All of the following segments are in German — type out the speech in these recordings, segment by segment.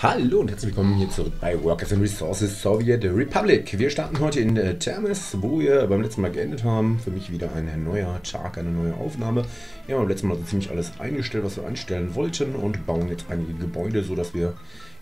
Hallo und herzlich willkommen hier zurück bei Workers and Resources Soviet Republic. Wir starten heute in äh, Thermes, wo wir beim letzten Mal geendet haben. Für mich wieder ein neuer Tag, eine neue Aufnahme. Wir haben beim letzten Mal so ziemlich alles eingestellt, was wir einstellen wollten und bauen jetzt einige Gebäude, sodass wir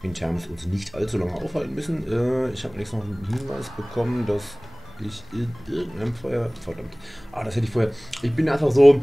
in Thermes uns nicht allzu lange aufhalten müssen. Äh, ich habe nächstes noch einen Hinweis bekommen, dass ich in irgendeinem Feuer... Verdammt. Ah, das hätte ich vorher... Ich bin einfach so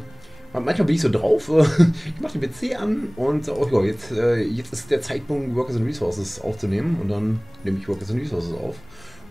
manchmal bin ich so drauf, ich mache den PC an und so, oh jetzt, äh, jetzt ist der Zeitpunkt, Workers and Resources aufzunehmen und dann nehme ich Workers and Resources auf,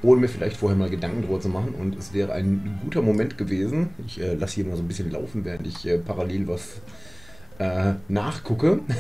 ohne mir vielleicht vorher mal Gedanken drüber zu machen und es wäre ein guter Moment gewesen. Ich äh, lasse hier mal so ein bisschen laufen, während ich äh, parallel was äh, nachgucke.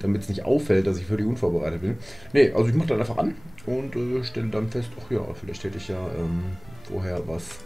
damit es nicht auffällt, dass ich die unvorbereitet bin. Ne, also ich mache dann einfach an und äh, stelle dann fest, ach ja, vielleicht hätte ich ja ähm, vorher was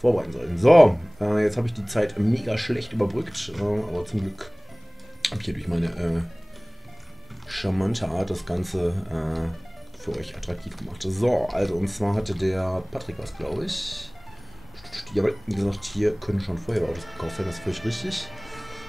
vorbereiten sollen. So, äh, jetzt habe ich die Zeit mega schlecht überbrückt, äh, aber zum Glück habe ich hier durch meine äh, charmante Art das Ganze äh, für euch attraktiv gemacht. So, also und zwar hatte der Patrick was, glaube ich. Ja, wie gesagt, hier können schon Feuerwehrautos gekauft werden, das ist völlig richtig.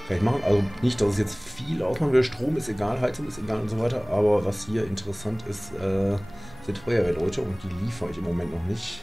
Kann ich machen. Also nicht, dass es jetzt viel ausmachen will. Strom ist egal, Heizung ist egal und so weiter. Aber was hier interessant ist, äh, sind Feuerwehrleute und die liefere ich im Moment noch nicht.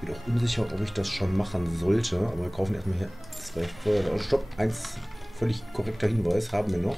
Ich bin auch unsicher, ob ich das schon machen sollte. Aber wir kaufen erstmal hier zwei Feuerwehr. Stopp, eins völlig korrekter Hinweis haben wir noch.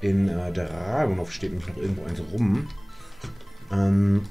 In äh, Dragunov steht nämlich noch irgendwo eins rum. Ähm,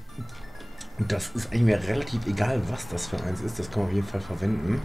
das ist eigentlich mir relativ egal, was das für eins ist. Das kann man auf jeden Fall verwenden.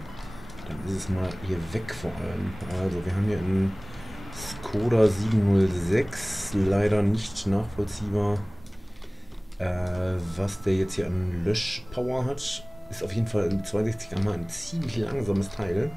Dann ist es mal hier weg vor allem. Also wir haben hier einen Skoda 706. Leider nicht nachvollziehbar, äh, was der jetzt hier an Löschpower hat. Ist auf jeden Fall im 62 km ein ziemlich langsames Teil.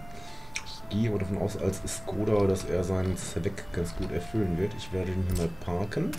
Ich gehe aber davon aus, als Skoda, dass er seinen Zweck ganz gut erfüllen wird. Ich werde ihn hier mal parken.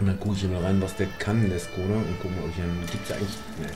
Und dann gucke ich hier mal rein, was der kann, der Skoda. Und gucken, ob ich hier... Gibt es ja eigentlich... Ne,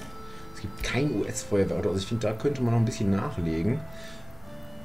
es gibt kein US-Feuerwehrauto. Also ich finde, da könnte man noch ein bisschen nachlegen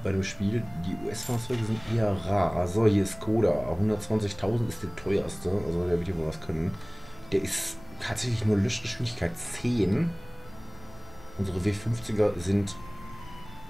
bei dem Spiel. Die US-Fahrzeuge sind eher rar. Also hier ist Skoda. 120.000 ist der teuerste. Also der wird hier wohl was können. Der ist tatsächlich nur Löschgeschwindigkeit 10. Unsere W50er sind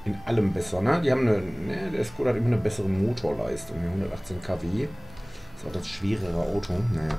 in allem besser. Ne? Die haben eine, ne, der Skoda hat immer eine bessere Motorleistung. 118 kW. Das ist auch das schwerere Auto. Naja.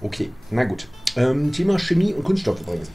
Okay, na gut. Ähm, Thema Chemie und Kunststoff übrigens.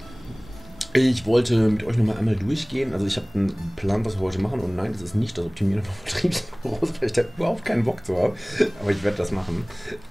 Ich wollte mit euch nochmal einmal durchgehen. Also ich habe einen Plan, was wir heute machen. Und nein, das ist nicht das Optimieren von Vertriebsbüros, weil ich da überhaupt keinen Bock zu habe. Aber ich werde das machen.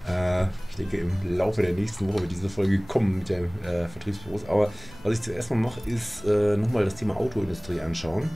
Äh, ich denke, im Laufe der nächsten Woche wird diese Folge kommen mit den äh, Vertriebsbüros. Aber was ich zuerst mal mache, ist äh, nochmal das Thema Autoindustrie anschauen.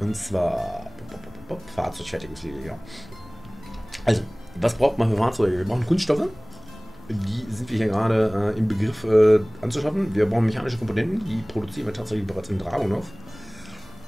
Und zwar Fahrzeugfertigungspflege, ja. Also, was braucht man für Fahrzeuge? Wir brauchen Kunststoffe die sind wir hier gerade äh, im Begriff äh, anzuschaffen. Wir brauchen mechanische Komponenten, die produzieren wir tatsächlich bereits in Dragunov.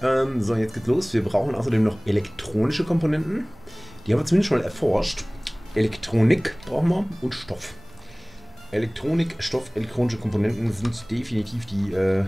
Ähm, so, jetzt geht's los. Wir brauchen außerdem noch elektronische Komponenten. Die haben wir zumindest schon mal erforscht. Elektronik brauchen wir und Stoff. Elektronik, Stoff, elektronische Komponenten sind definitiv die äh,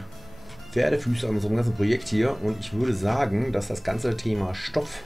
Pferdefüße an unserem ganzen Projekt hier. Und ich würde sagen, dass das ganze Thema Stoff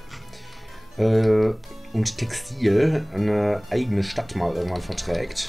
äh, und Textil eine eigene Stadt mal irgendwann verträgt.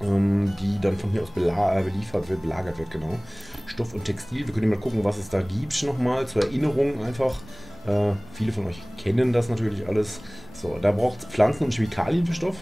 Ähm, die dann von hier aus äh, beliefert wird, belagert wird, genau. Stoff und Textil. Wir können mal gucken, was es da gibt nochmal zur Erinnerung einfach. Äh, viele von euch kennen das natürlich alles. So, da braucht es Pflanzen und Chemikalien für Stoff.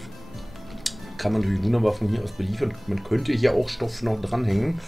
Kann man natürlich wunderbar von hier aus beliefern. Man könnte hier auch Stoff noch dranhängen.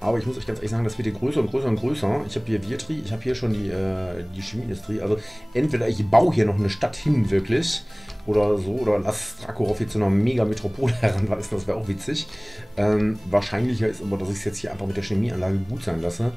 Aber ich muss euch ganz ehrlich sagen, das wird hier größer und größer und größer. Ich habe hier Vietri, ich habe hier schon die, äh, die Chemieindustrie. Also entweder ich baue hier noch eine Stadt hin, wirklich, oder so, oder lass Drakorov hier zu einer Mega-Metropole heranwachsen, das wäre auch witzig. Ähm, wahrscheinlicher ist aber, dass ich es jetzt hier einfach mit der Chemieanlage gut sein lasse.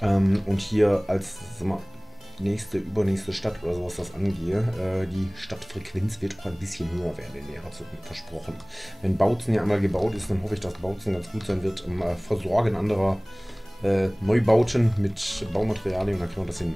Ähm, und hier als sag mal, nächste, übernächste Stadt oder sowas das angehe, äh, die Stadtfrequenz wird auch ein bisschen höher werden in näherer Zukunft versprochen. Wenn Bautzen ja einmal gebaut ist, dann hoffe ich, dass Bautzen ganz gut sein wird im äh, Versorgen anderer äh, Neubauten mit Baumaterialien dann kriegen wir das hin.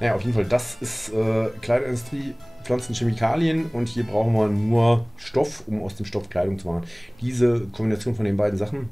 Naja, auf jeden Fall, das ist äh, Kleiderindustrie, Pflanzen, Chemikalien und hier brauchen wir nur Stoff, um aus dem Stoff Kleidung zu machen. Diese Kombination von den beiden Sachen,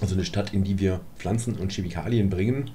also eine Stadt, in die wir Pflanzen und Chemikalien bringen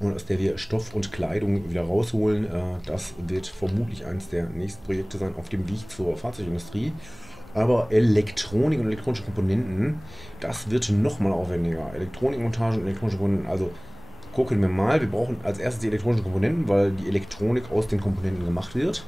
und aus der wir Stoff und Kleidung wieder rausholen. Äh, das wird vermutlich eines der nächsten Projekte sein auf dem Weg zur Fahrzeugindustrie. Aber Elektronik und elektronische Komponenten, das wird nochmal aufwendiger. Elektronikmontage und elektronische Komponenten, also gucken wir mal, wir brauchen als erstes die elektronischen Komponenten, weil die Elektronik aus den Komponenten gemacht wird.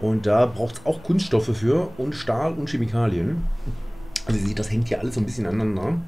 Und da braucht es auch Kunststoffe für und Stahl und Chemikalien. Also ihr seht, das hängt hier alles so ein bisschen aneinander.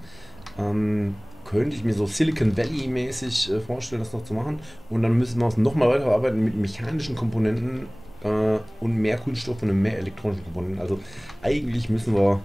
Ähm, könnte ich mir so Silicon Valley mäßig äh, vorstellen, das noch zu machen. Und dann müssen wir uns nochmal weiterarbeiten mit mechanischen Komponenten äh, und mehr Kunststoff und mehr elektronischen Komponenten. Also eigentlich müssen wir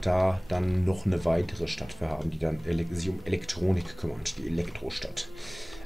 da dann noch eine weitere Stadt für haben, die dann sich um Elektronik kümmert, die Elektrostadt.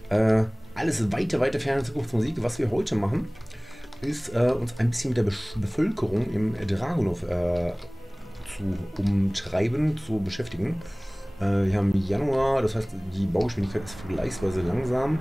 Äh, alles weiter, weiter ferne Zukunftsmusik. Was wir heute machen, ist äh, uns ein bisschen mit der Be Bevölkerung im Dragunov äh, zu umtreiben, zu beschäftigen. Äh, wir haben Januar, das heißt, die Baugeschwindigkeit ist vergleichsweise langsam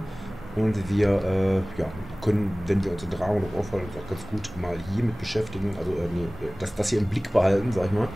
und wir äh, ja, können, wenn wir uns in Dragunov aufhalten, uns auch ganz gut mal hiermit beschäftigen, also äh, nee, das, das hier im Blick behalten, sag ich mal,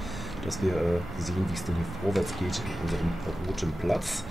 dass wir äh, sehen, wie es denn hier vorwärts geht in unserem roten Platz.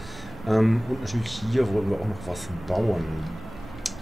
Ähm, und natürlich hier wollen wir auch noch was bauen.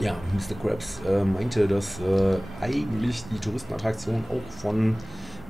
Ja, Mr. Krabs äh, meinte, dass äh, eigentlich die Touristenattraktionen auch von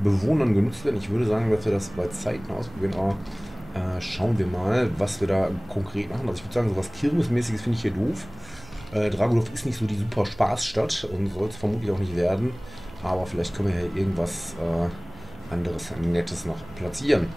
Bewohnern genutzt werden. Ich würde sagen, dass wir das bei Zeiten ausprobieren, aber äh, schauen wir mal, was wir da konkret machen. Also ich würde sagen, so was Kirmesmäßiges finde ich hier doof. Äh, Dragulov ist nicht so die super Spaßstadt und soll es vermutlich auch nicht werden. Aber vielleicht können wir hier irgendwas äh, anderes, Nettes noch platzieren.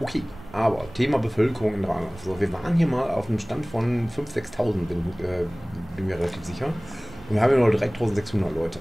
Okay, aber Thema Bevölkerung in Dragulov. So, wir waren hier mal auf einem Stand von 5.000, 6.000, bin, äh, bin mir relativ sicher. Und wir haben hier nur 3.600 Leute.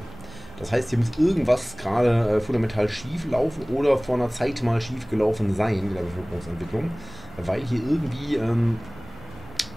Das heißt, hier muss irgendwas gerade äh, fundamental schief laufen oder vor einer Zeit mal schief gelaufen sein in der Bevölkerungsentwicklung, weil hier irgendwie, ähm,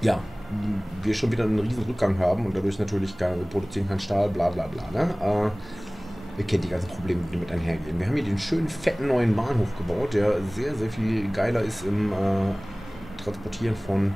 ja, wir schon wieder einen riesen Rückgang haben und dadurch natürlich gar, wir produzieren keinen Stahl, bla bla bla. Ne? Äh, ihr kennt die ganzen Probleme, die damit einhergehen. Wir haben hier den schönen, fetten neuen Bahnhof gebaut, der sehr, sehr viel geiler ist im äh, Transportieren von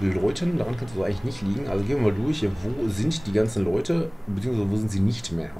Leuten. Daran kannst du eigentlich nicht liegen. Also gehen wir mal durch. Wo sind die ganzen Leute, beziehungsweise wo sind sie nicht mehr?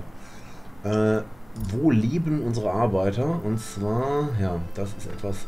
Äh, wo leben unsere Arbeiter? Und zwar, ja, das ist etwas.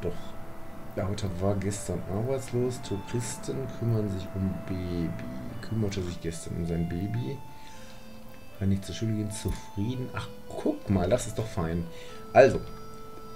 Doch. Der Arbeiter war gestern arbeitslos. Touristen kümmern sich um Baby. Kümmerte sich gestern um sein Baby. Kann nicht zur Schule gehen, zufrieden. Ach, guck mal, das ist doch fein. Also,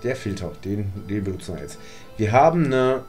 der Filter, den, den benutzen wir jetzt. Wir haben eine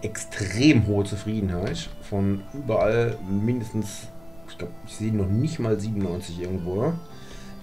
extrem hohe Zufriedenheit von überall mindestens ich glaube, ich sehe noch nicht mal 97 irgendwo.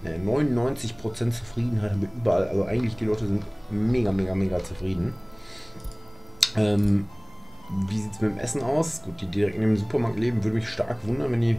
Ne, 99% Zufriedenheit haben wir überall. Also eigentlich die Leute sind mega, mega, mega zufrieden. Ähm, wie sieht es mit dem Essen aus? Gut, die direkt in dem Supermarkt leben, würde mich stark wundern, wenn die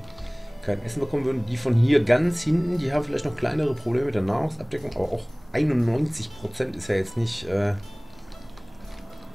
kein Essen bekommen würden. Die von hier ganz hinten, die haben vielleicht noch kleinere Probleme mit der Nahrungsabdeckung, aber auch 91% ist ja jetzt nicht äh,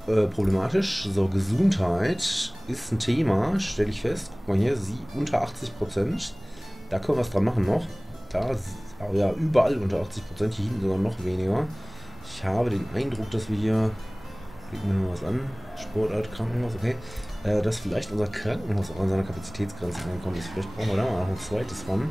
äh, problematisch. So, Gesundheit ist ein Thema, stelle ich fest. Guck mal hier, sie unter 80 Prozent. Da können wir was dran machen noch. Da, ja, überall unter 80 Prozent, hier hinten sogar noch weniger. Ich habe den Eindruck, dass wir hier, legen wir mal was an, Sportart, Krankenhaus, okay, äh, dass vielleicht unser Krankenhaus auch an seiner Kapazitätsgrenze ankommt. Vielleicht brauchen wir da mal noch ein zweites von.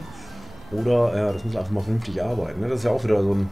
Oder, ja, das muss einfach mal vernünftig arbeiten. Ne? Das ist ja auch wieder so ein...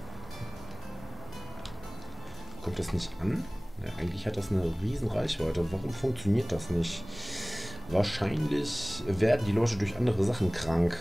Kommt das nicht an? Ja, eigentlich hat das eine riesen Reichweite. Warum funktioniert das nicht? Wahrscheinlich werden die Leute durch andere Sachen krank.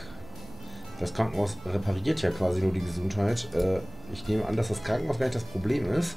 Das Krankenhaus repariert ja quasi nur die Gesundheit. Äh, ich nehme an, dass das Krankenhaus gar nicht das Problem ist,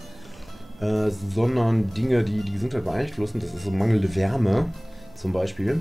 äh, sondern Dinge, die die Gesundheit beeinflussen. Das ist so mangelnde Wärme zum Beispiel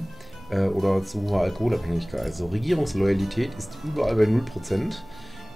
äh, oder zu hohe Alkoholabhängigkeit. Also Regierungsloyalität ist überall bei 0%.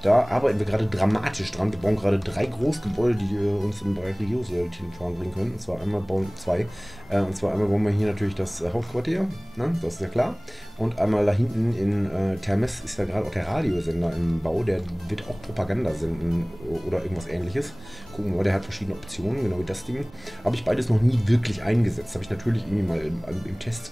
Da arbeiten wir gerade dramatisch dran. Wir bauen gerade drei Großgebäude, die äh, uns im Bereich Regierungsrealitäten voranbringen können. Und zwar einmal bauen zwei. Äh, und zwar einmal bauen wir hier natürlich das äh, Hauptquartier, ne? das ist ja klar. Und einmal da hinten in äh, Termes ist ja gerade auch der Radiosender im Bau. Der wird auch Propaganda senden oder irgendwas ähnliches. Gucken wir mal, der hat verschiedene Optionen, genau wie das Ding. Habe ich beides noch nie wirklich eingesetzt. Habe ich natürlich irgendwie mal im, im Test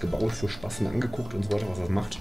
gebaut, für Spaß und angeguckt und so weiter, was das macht.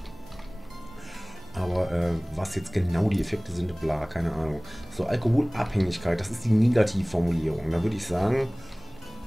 Aber äh, was jetzt genau die Effekte sind, bla, keine Ahnung. So, Alkoholabhängigkeit, das ist die Negativformulierung. Da würde ich sagen,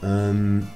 ähm,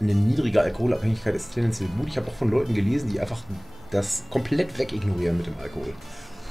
eine niedrige Alkoholabhängigkeit ist tendenziell gut. Ich habe auch von Leuten gelesen, die einfach das komplett wegignorieren mit dem Alkohol.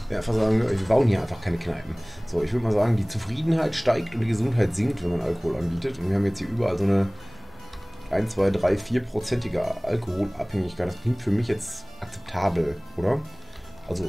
Ja, einfach sagen, wir bauen hier einfach keine Kneipen. So, ich würde mal sagen, die Zufriedenheit steigt und die Gesundheit sinkt, wenn man Alkohol anbietet. Und wir haben jetzt hier überall so eine 1, 2, 3, 4-prozentige Alkoholabhängigkeit. Das klingt für mich jetzt akzeptabel, oder? Also,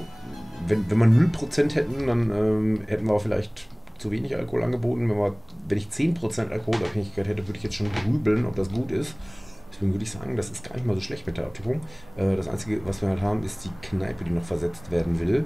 wenn, wenn wir 0% hätten, dann ähm, hätten wir vielleicht zu wenig Alkohol angeboten. Wenn, wir, wenn ich 10% Alkoholabhängigkeit hätte, würde ich jetzt schon grübeln, ob das gut ist. Deswegen würde ich sagen, das ist gar nicht mal so schlecht mit der Abtippung. Äh, das Einzige, was wir halt haben, ist die Kneipe, die noch versetzt werden will.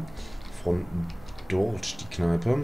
Von dort die Kneipe.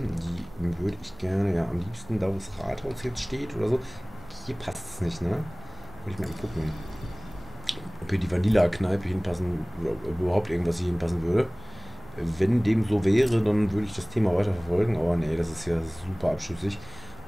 Die würde ich gerne, ja, am liebsten da, wo das Rathaus jetzt steht oder so. Hier passt es nicht, ne? Würde ich mir angucken. Ob hier die Vanilla-Kneipe hinpassen, oder überhaupt irgendwas hier hinpassen würde. Wenn dem so wäre, dann würde ich das Thema weiter verfolgen, aber nee, das ist ja super abschüssig.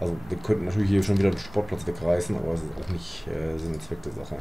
Also wir könnten natürlich hier schon wieder den Sportplatz wegreißen, aber es ist auch nicht äh, Sinn und Zweck der Sache.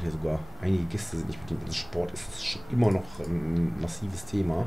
Hier sogar einige Gäste sind nicht dem also Sport ist immer noch ein massives Thema.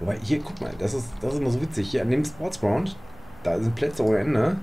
Wobei hier, guck mal, das ist, das ist immer so witzig. Hier an dem Sportsground, da sind Plätze ohne Ende.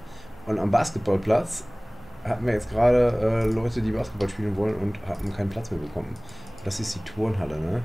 Und am Basketballplatz hatten wir jetzt gerade äh, Leute, die Basketball spielen wollen und haben keinen Platz mehr bekommen. Das ist die Turnhalle, ne?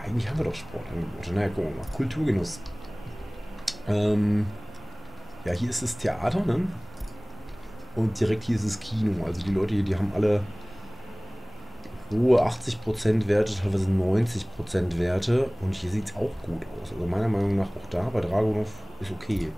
Ja, eigentlich haben wir doch Sportangebote. Naja, gucken wir mal. Kulturgenuss. Ähm, ja, hier ist das Theater, ne? Und direkt hier ist das Kino. Also die Leute hier, die haben alle hohe 80% Werte, teilweise 90% Werte. Und hier sieht es auch gut aus. Also meiner Meinung nach auch da bei Dragonov ist okay.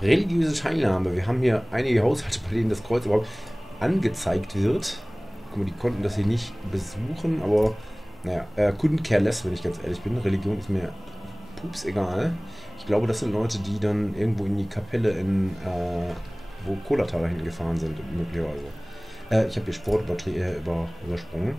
Religiöse Teilnahme. Wir haben hier einige Haushalte, bei denen das Kreuz überhaupt angezeigt wird. Guck mal, die konnten das hier nicht besuchen, aber naja, äh, couldn't care less, wenn ich ganz ehrlich bin. Religion ist mir pups egal. Ich glaube, das sind Leute, die dann irgendwo in die Kapelle in, äh, wo Kolata dahin gefahren sind, möglicherweise. Äh, ich habe hier Sport äh, über, übersprungen.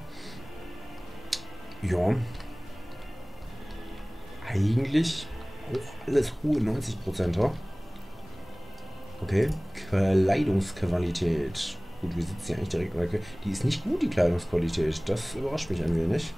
Ja. Eigentlich auch alles hohe 90%er. Okay. Kleidungsqualität. Gut, wir sitzen hier eigentlich direkt. Die ist nicht gut, die Kleidungsqualität. Das überrascht mich ein wenig.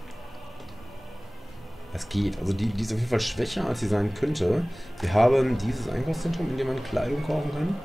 Es geht. Also die, die ist auf jeden Fall schwächer, als sie sein könnte. Wir haben dieses Einkaufszentrum, in dem man Kleidung kaufen kann.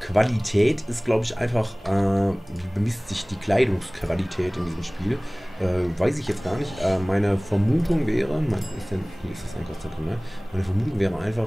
Qualität ist, glaube ich, einfach, äh, wie bemisst sich die Kleidungsqualität in diesem Spiel? Äh, weiß ich jetzt gar nicht. Äh, meine Vermutung wäre, mein, ist denn, hier ist das Einkaufszentrum, ne? Meine Vermutung wäre einfach,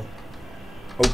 oh,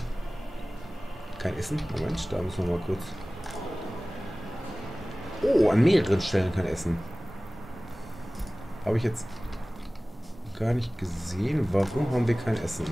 kein Essen, Moment, da müssen wir mal kurz, oh, an mehreren Stellen kein Essen. Habe ich jetzt gar nicht gesehen. Warum haben wir kein Essen?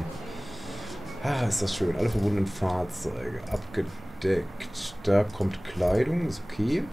Ah, ist das schön. Alle verbundenen Fahrzeuge abgedeckt. Da kommt Kleidung, ist okay.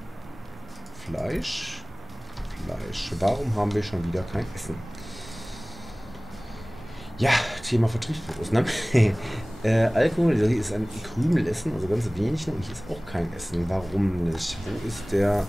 Fleisch. Fleisch. Warum haben wir schon wieder kein Essen? Ja, Thema Vertriebsbüros, ne? äh, Alkohol, ist ein Krümelessen, also ganz wenig und hier ist auch kein Essen. Warum nicht? Wo ist der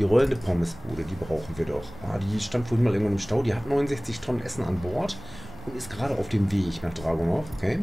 die rollende Pommesbude, die brauchen wir doch. Ah, die stand vorhin mal irgendwann im Stau. Die hat 69 Tonnen Essen an Bord und ist gerade auf dem Weg nach Dragonov. Okay.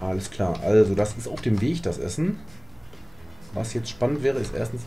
Alles klar. Also, das ist auf dem Weg, das Essen. Was jetzt spannend wäre, ist erstens,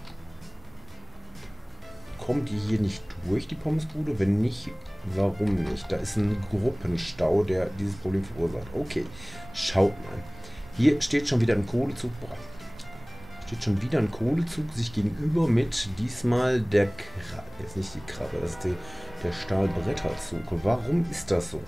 kommt die hier nicht durch, die Pommesbude? Wenn nicht, warum nicht? Da ist ein Gruppenstau, der dieses Problem verursacht. Okay, schaut mal. Hier steht schon wieder ein Kohlezug. Boah, steht schon wieder ein Kohlezug sich gegenüber mit diesmal der Krabbe. Jetzt nicht die Krabbe, das ist die, der Stahlbretterzug. Warum ist das so?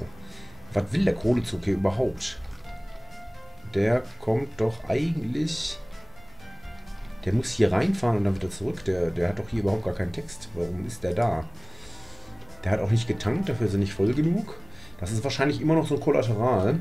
Was will der Kohlezug hier überhaupt? Der kommt doch eigentlich... Der muss hier reinfahren und dann wieder zurück. Der, der hat doch hier überhaupt gar keinen Text. Warum ist der da? Der hat auch nicht getankt, dafür ist er nicht voll genug. Das ist wahrscheinlich immer noch so Kollateral.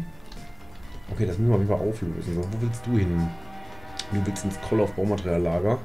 Okay, das müssen wir auf jeden Fall auflösen. Wo willst du hin? Du willst ins Call auf Baumateriallager?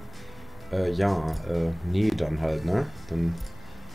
Äh, ja, äh, nee, dann halt, ne? Dann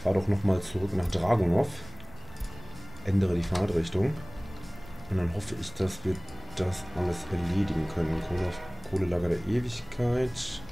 fahr doch nochmal zurück nach Dragonov. Ändere die Fahrtrichtung. Und dann hoffe ich, dass wir das alles erledigen können. Kohle auf Kohlelager der Ewigkeit.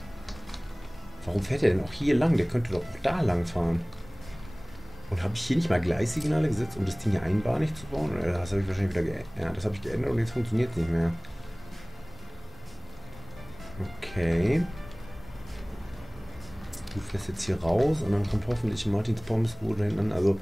Warum fährt er denn auch hier lang? Der könnte doch auch da lang fahren. Und habe ich hier nicht mal Gleissignale gesetzt, um das Ding hier einbahnig zu bauen? Oder das habe ich wahrscheinlich wieder geändert. Ja, das habe ich geändert und jetzt funktioniert es nicht mehr. Okay. Du fährst jetzt hier raus und dann kommt hoffentlich Martins Pommesbude hinten Also,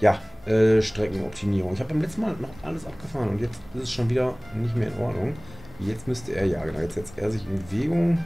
ja, äh, Streckenoptimierung. Ich habe beim letzten Mal noch alles abgefahren und jetzt ist es schon wieder nicht mehr in Ordnung. Jetzt müsste er, ja genau, jetzt setzt er sich in Bewegung.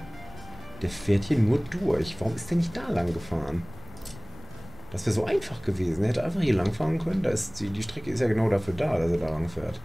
Der fährt hier nur durch. Warum ist der nicht da lang gefahren? Das wäre so einfach gewesen. Er hätte einfach hier lang fahren können. Da ist die, die Strecke ist ja genau dafür da, dass er da lang fährt.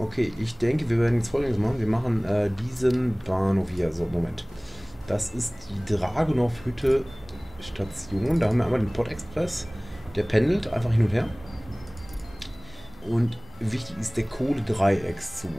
Okay, ich denke, wir werden jetzt folgendes machen. Wir machen äh, diesen Bahnhof hier. So, Moment. Das ist die Dragunov-Hütte Station. Da haben wir einmal den Port Express. Der pendelt einfach hin und her. Und wichtig ist der Kohle-Dreieckszug.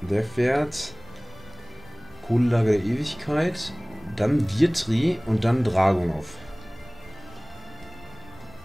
Der fährt Kohlelager der Ewigkeit, dann Virtri und dann Dragunov.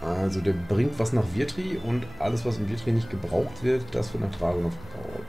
Also der bringt was nach Virtri und alles, was in Virtri nicht gebraucht wird, das wird nach Dragunov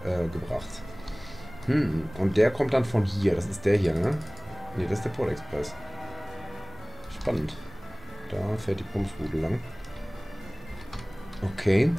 äh, gebracht. Hm, und der kommt dann von hier. Das ist der hier, ne? Ne, das ist der Port Express. Spannend. Da fährt die Pumpsroute lang. Okay.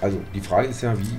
Also, die Frage ist ja, wie,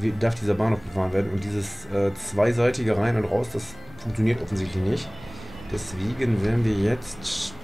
wie darf dieser Bahnhof gefahren werden? Und dieses äh, zweiseitige rein und raus, das funktioniert offensichtlich nicht. Deswegen werden wir jetzt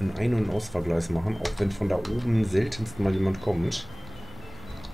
ein Ein- und Ausfahrgleis machen, auch wenn von da oben seltenst mal jemand kommt.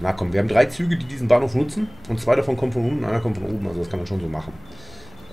Na komm, wir haben drei Züge, die diesen Bahnhof nutzen und zwei davon kommen von unten, einer kommt von oben, also das kann man schon so machen.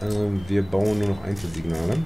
Ähm, wir bauen nur noch Einzelsignale.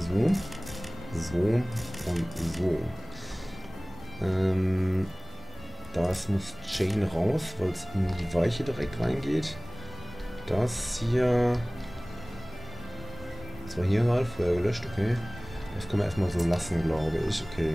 So, so und so. Ähm, das muss Chain raus, weil es in die Weiche direkt reingeht. Das hier das war hier mal, vorher gelöscht, okay. Das können wir erstmal so lassen, glaube ich, okay.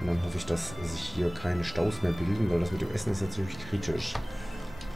Und dann hoffe ich, dass sich hier keine Staus mehr bilden, weil das mit dem Essen ist natürlich kritisch.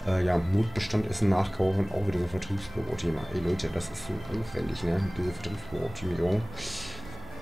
Äh, ja, Notbestand Essen nachkaufen, auch wieder so Vertriebsbüro-Thema. Ey Leute, das ist so aufwendig, ne? Diese Vertriebsbüro-Optimierung.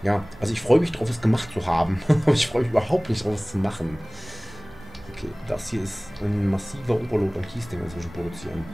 Ja, also ich freue mich drauf, es gemacht zu haben. Aber ich freue mich überhaupt nicht drauf, es zu machen. Okay, das hier ist ein massiver Overload an Keys, den wir inzwischen produzieren.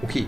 Okay,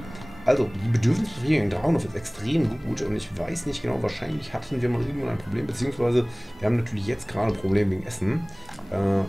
also, die Bedürfnisbefriedigung in Draunhof ist extrem gut und ich weiß nicht genau, wahrscheinlich hatten wir mal irgendwann ein Problem, beziehungsweise wir haben natürlich jetzt gerade ein Problem wegen Essen. Äh,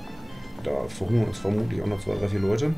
da verhungern uns vermutlich auch noch zwei, drei, vier Leute.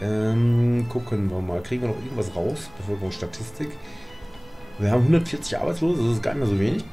Ähm, gucken wir mal, kriegen wir noch irgendwas raus? Bevölkerungsstatistik. Wir haben 140 Arbeitslose, das ist gar nicht mehr so wenig.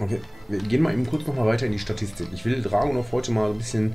Okay, wir gehen mal eben kurz noch mal weiter in die Statistik. Ich will Dragunov heute mal ein bisschen,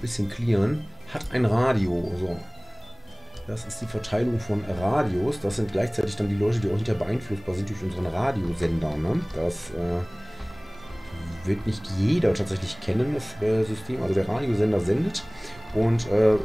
bisschen clearen. Hat ein Radio, so. Das ist die Verteilung von Radios. Das sind gleichzeitig dann die Leute, die auch hinter beeinflussbar sind durch unseren Radiosender. Ne? Das äh, wird nicht jeder tatsächlich kennen, das äh, System. Also der Radiosender sendet und äh,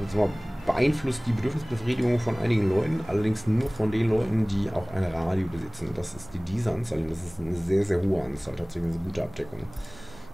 beeinflusst die Bedürfnisbefriedigung von einigen Leuten, allerdings nur von den Leuten, die auch ein Radio besitzen. Das ist die, diese Anzahl, das ist eine sehr, sehr hohe Anzahl, tatsächlich eine gute Abdeckung.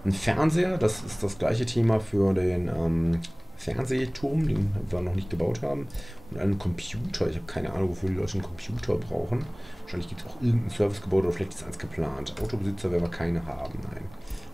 Ein Fernseher, das ist das gleiche Thema für den ähm, Fernsehturm, den wir noch nicht gebaut haben. Und einen Computer. Ich habe keine Ahnung, wofür die Leute einen Computer brauchen. Wahrscheinlich gibt es auch irgendein Servicegebäude oder vielleicht ist eins geplant. Autobesitzer werden wir keine haben, nein.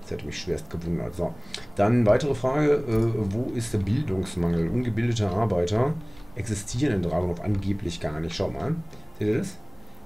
Das hätte mich schwerst gewundert. So. Dann weitere Frage, äh, wo ist der Bildungsmangel? Ungebildete Arbeiter existieren in Dragonov angeblich gar nicht. Schaut mal, seht ihr das?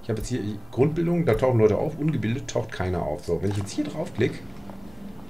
Ich habe jetzt hier Grundbildung, da tauchen Leute auf, ungebildet taucht keiner auf. So, wenn ich jetzt hier draufklicke,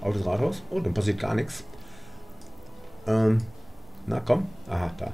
auf das Rathaus, oh, dann passiert gar nichts. Ähm, na komm. Aha, da.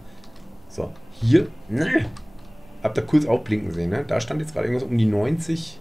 So, hier. Ne. Habt ihr kurz aufblinken sehen, ne? Da stand jetzt gerade irgendwas um die 90.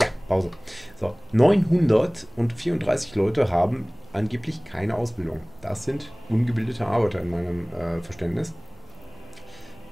Ja, Pause. So, 934 Leute haben angeblich keine Ausbildung. Das sind ungebildete Arbeiter in meinem äh, Verständnis.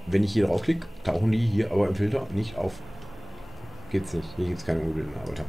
Wenn ich hier draufklicke, tauchen die hier aber im Filter nicht auf. Geht's nicht. Hier gibt es keine ungebildeten Arbeiter.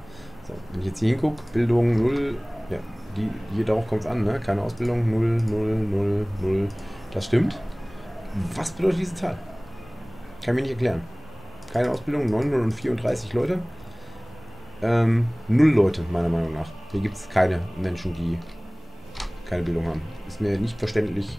So, wenn ich jetzt hier hingucke, Bildung 0, ja, die, hier darauf kommt es an, ne? Keine Ausbildung, 0, 0, 0, 0. Das stimmt. Was bedeutet diese Zahl? Kann ich mir nicht erklären. Keine Ausbildung, 934 Leute. Ähm, null Leute, meiner Meinung nach. Hier gibt es keine Menschen, die keine Bildung haben. Ist mir nicht verständlich,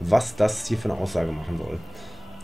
was das hier für eine Aussage machen soll.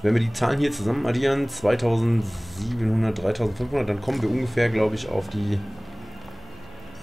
Wenn wir die Zahlen hier zusammen addieren, 2700, 3500, dann kommen wir ungefähr, glaube ich, auf die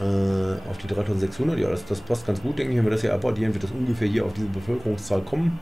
auf die 3600. Ja, das, das passt ganz gut, denke ich. Wenn wir das hier abaddieren, wird das ungefähr hier auf diese Bevölkerungszahl kommen.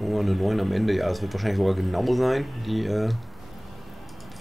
Oh, eine 9 am Ende. Ja, das wird wahrscheinlich sogar genau sein, die äh,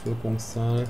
Bevölkerungszahl.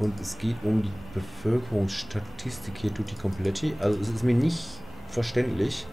Und es geht um die Bevölkerungsstatistik hier, tutti completi. Also es ist mir nicht verständlich.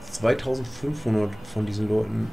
2500 von diesen Leuten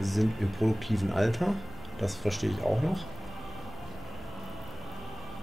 sind im produktiven Alter. Das verstehe ich auch noch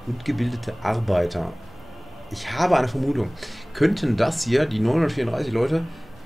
und gebildete Arbeiter. Ich habe eine Vermutung. Könnten das hier, die 934 Leute,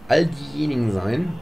all diejenigen sein?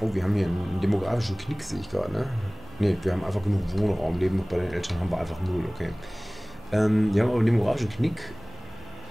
Oh, wir haben hier einen demografischen Knick, sehe ich gerade, ne? Ne, wir haben einfach genug Wohnraum. Leben bei den Eltern haben wir einfach null, okay. Ähm, wir haben aber einen demografischen Knick.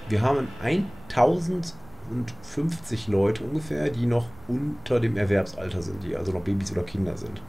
Wir haben 1050 Leute ungefähr, die noch unter dem Erwerbsalter sind, die also noch Babys oder Kinder sind.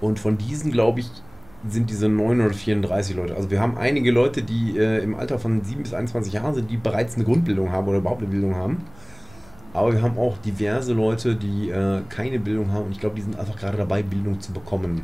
Und von diesen, glaube ich, sind diese 934 Leute. Also wir haben einige Leute, die äh, im Alter von 7 bis 21 Jahren sind, die bereits eine Grundbildung haben oder überhaupt eine Bildung haben. Aber wir haben auch diverse Leute, die äh, keine Bildung haben und ich glaube, die sind einfach gerade dabei, Bildung zu bekommen.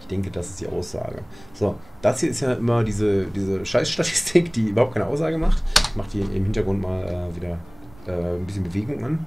Ich denke, das ist die Aussage. So, das hier ist ja immer diese, diese Scheißstatistik, die überhaupt keine Aussage macht. Ich mache hier im Hintergrund mal äh, wieder äh, ein bisschen Bewegung an.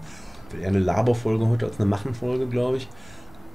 Wird eher eine Laberfolge heute als eine Machenfolge, glaube ich.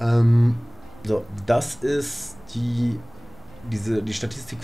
Ähm, so, das ist die, diese, die Statistik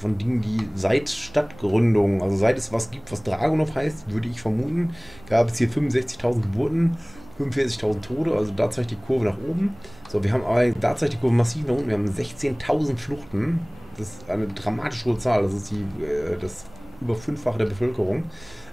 von Dingen, die seit Stadtgründung, also seit es was gibt, was Dragunov heißt, würde ich vermuten, gab es hier 65.000 Geburten, 45.000 Tode, also da zeigt die Kurve nach oben. So, wir haben aber, da zeigt die Kurve massiv nach unten, wir haben 16.000 Fluchten. Das ist eine dramatische hohe Zahl, das ist die, äh, das über fünffache der Bevölkerung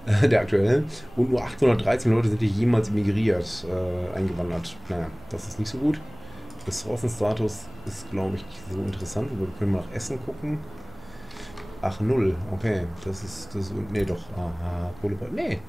äh, der aktuellen. Und nur 813 Leute sind hier jemals emigriert, äh, eingewandert. Naja, das ist nicht so gut. Ressourcenstatus ist, glaube ich, nicht so interessant, wir können mal nach Essen gucken. Ach, null. Okay, das ist, das nee, doch. Aha, Kohlebad. Nee,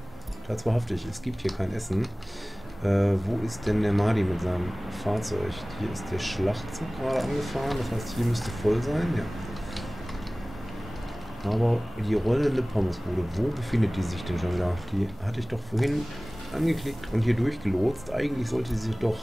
tatsächlich, es gibt hier kein Essen. Äh, wo ist denn der Madi mit seinem Fahrzeug? Hier ist der Schlachtzug gerade angefahren, das heißt, hier müsste voll sein, ja. Aber die rollende Pommesbude, wo befindet die sich denn schon wieder? Die hatte ich doch vorhin angeklickt und hier durchgelotst. Eigentlich sollte sie doch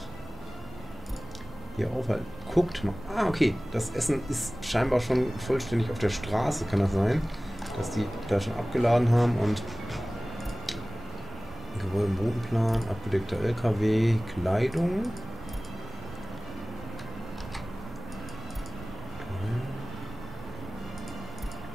hier aufhalten. Guckt mal. Ah, okay. Das Essen ist scheinbar schon vollständig auf der Straße, kann das sein? Dass die da schon abgeladen haben und Gebäude im Bodenplan, abgedeckter LKW, Kleidung.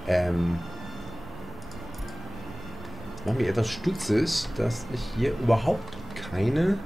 Ähm. Macht mich etwas stutzig, dass ich hier überhaupt keine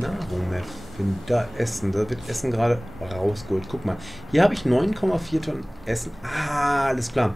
Nahrung mehr finde. Da Essen. Da wird Essen gerade rausgeholt. Guck mal. Hier habe ich 9,4 Tonnen Essen. Ah, alles klar.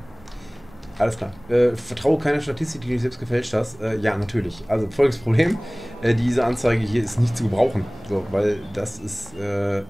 Alles klar. Äh, vertraue keiner Statistik, die du selbst gefälscht hast. Äh, ja, natürlich. Also folgendes Problem. Äh, diese Anzeige hier ist nicht zu gebrauchen. So, weil das ist äh,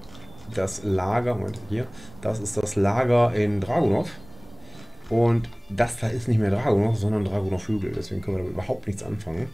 das Lager. Moment, hier. Das ist das Lager in Dragunov. Und das da ist nicht mehr Dragunov, sondern Dragunov Hügel. Deswegen können wir damit überhaupt nichts anfangen.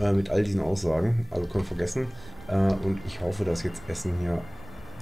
Äh, mit all diesen Aussagen. Also können wir vergessen. Äh, und ich hoffe, dass jetzt Essen hier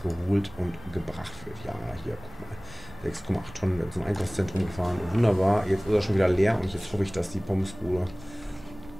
geholt und gebracht wird. Ja, hier, guck mal. 6,8 Tonnen wird zum Einkaufszentrum gefahren. Wunderbar. Jetzt ist er schon wieder leer und jetzt hoffe ich, dass die Pommesbude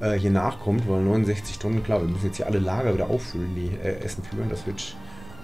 äh, hier nachkommt, weil 69 Tonnen, klar, wir müssen jetzt hier alle Lager wieder auffüllen, die äh, Essen führen. Das wird,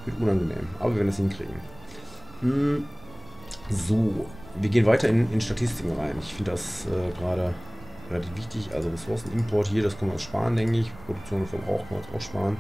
wird unangenehm. Aber wir werden das hinkriegen. Hm, so, wir gehen weiter in, in Statistiken rein. Ich finde das äh, gerade relativ wichtig. Also Ressourcenimport hier, das können wir uns sparen, denke ich. Produktion und Verbrauch können wir uns auch sparen.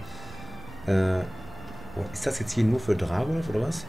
Äh, ist das jetzt hier nur für Dragolf oder was?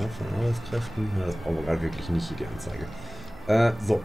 Ja, von Arbeitskräften. Ja, das brauchen wir gerade wirklich nicht hier, die Anzeige. Äh, so.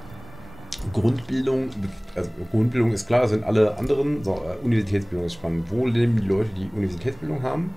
Grundbildung, also Grundbildung ist klar, sind alle anderen. So, äh, Universitätsbildung ist spannend. Wo leben die Leute, die Universitätsbildung haben?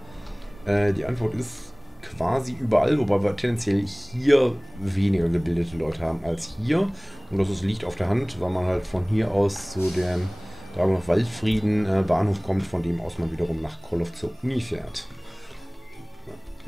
Äh, die Antwort ist quasi überall, wobei wir tendenziell hier weniger gebildete Leute haben als hier. Und das ist, liegt auf der Hand, weil man halt von hier aus zu dem Dragonov Waldfrieden äh, Bahnhof kommt, von dem aus man wiederum nach Kolov zur Uni fährt.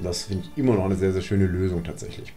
Das finde ich immer noch eine sehr, sehr schöne Lösung tatsächlich.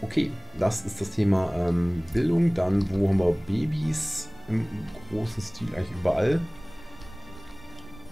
Okay, das ist das Thema ähm, Bildung. Dann, wo haben wir Babys im großen Stil? Eigentlich überall.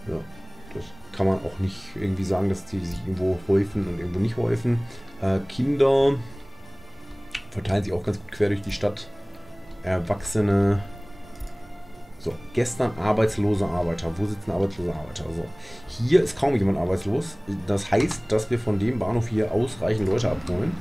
Ja, kann man auch nicht irgendwie sagen, dass die sich irgendwo häufen und irgendwo nicht häufen. Äh, Kinder verteilen sich auch ganz gut quer durch die Stadt. Erwachsene so, gestern arbeitslose Arbeiter. Wo sitzen arbeitslose Arbeiter? So, hier ist kaum jemand arbeitslos. Das heißt, dass wir von dem Bahnhof hier ausreichend Leute abholen.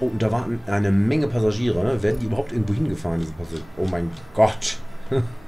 Oh, und da warten eine Menge Passagiere. Werden die überhaupt irgendwo hingefahren, diese Passagiere? Oh mein Gott.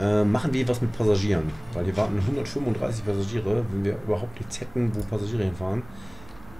äh, machen wir was mit Passagieren. Weil hier warten 135 Passagiere. Wenn wir überhaupt nichts hätten, wo Passagiere hinfahren,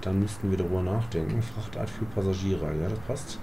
dann müssten wir darüber nachdenken. Frachtart für Passagiere. Ja, das passt.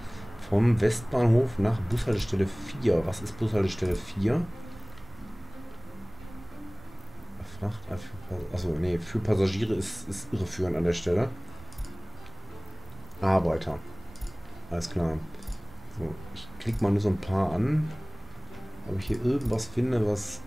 Vom Westbahnhof nach Bushaltestelle 4. Was ist Bushaltestelle 4? Fracht, also nee, für Passagiere ist, ist irreführend an der Stelle. Arbeiter. Alles klar. So, ich klicke mal nur so ein paar an. Ob ich hier irgendwas finde, was...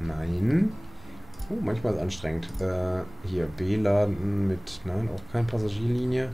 Nein. Oh, manchmal ist es anstrengend. Äh, hier, B-Laden mit... Nein, auch keine Passagierlinie.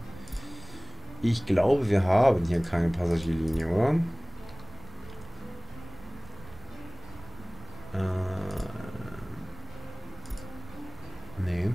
Ich glaube, wir haben hier keine Passagierlinie, oder? Äh, nee.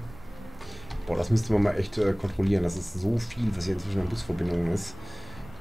Boah, das müsste man mal echt äh, kontrollieren. Das ist so viel, was hier inzwischen an Busverbindungen ist.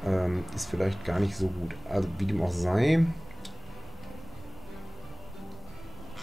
ähm, ist vielleicht gar nicht so gut. Also wie dem auch sei,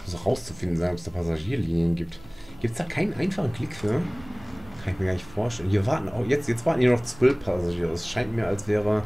so rauszufinden sein, ob es da Passagierlinien gibt. Gibt es da keinen einfachen Klick für? Kann ich mir gar nicht vorstellen. Hier warten auch, jetzt, jetzt warten hier noch zwölf Passagiere. Es scheint mir, als wäre,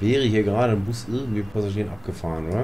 wäre hier gerade ein Bus irgendwie Passagieren abgefahren, oder?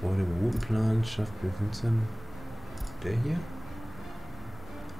Boah, der Routenplan schafft 15. Der hier?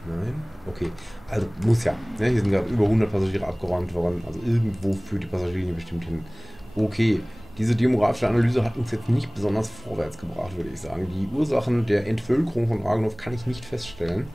Nein? Okay. Also muss ja. Ne? Hier sind gerade über 100 Passagiere abgeräumt worden. Also irgendwo führt die Passagierlinie bestimmt hin. Okay. Diese demografische Analyse hat uns jetzt nicht besonders vorwärts gebracht, würde ich sagen. Die Ursachen der Entvölkerung von Ragnov kann ich nicht feststellen.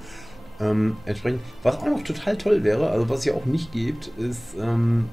Ähm, entsprechend, was auch noch total toll wäre, also was es ja auch nicht gibt, ist ähm,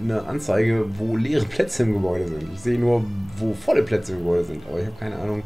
eine Anzeige, wo leere Plätze im Gebäude sind. Ich sehe nur, wo volle Plätze im Gebäude sind, aber ich habe keine Ahnung,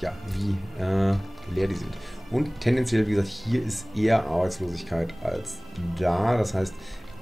ja, wie äh, leer die sind. Und tendenziell, wie gesagt, hier ist eher Arbeitslosigkeit als da. Das heißt,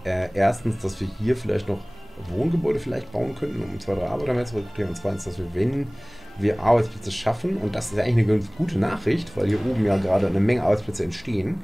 äh, erstens, dass wir hier vielleicht noch Wohngebäude vielleicht bauen könnten, um zwei, drei Arbeiter mehr zu rekrutieren. Und zweitens, dass wir, wenn wir Arbeitsplätze schaffen, und das ist eigentlich eine gute Nachricht, weil hier oben ja gerade eine Menge Arbeitsplätze entstehen,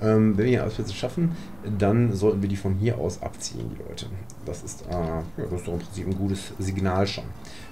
ähm, wenn wir hier Arbeitsplätze schaffen, dann sollten wir die von hier aus abziehen, die Leute. Das ist, äh, das ist doch im Prinzip ein gutes Signal schon.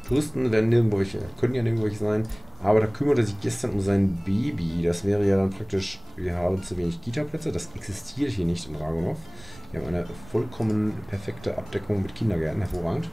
Touristen werden nirgendwelche, können ja nirgendwelche sein, aber da kümmerte sich gestern um sein Baby. Das wäre ja dann praktisch, wir haben zu wenig Kita-Plätze, das existiert hier nicht in Dragonov. Wir haben eine vollkommen perfekte Abdeckung mit Kindergärten, hervorragend.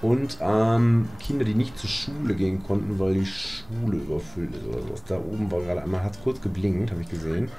Und ähm, Kinder, die nicht zur Schule gehen konnten, weil die Schule überfüllt ist oder sowas. Da oben war gerade einmal, hat es kurz geblinkt, habe ich gesehen.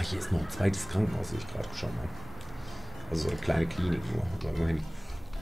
Ach, hier ist noch ein zweites Krankenhaus, sehe ich gerade. Schau mal. Also so eine kleine Klinik nur. Aber immerhin.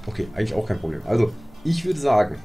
Okay, eigentlich auch kein Problem. Also, ich würde sagen,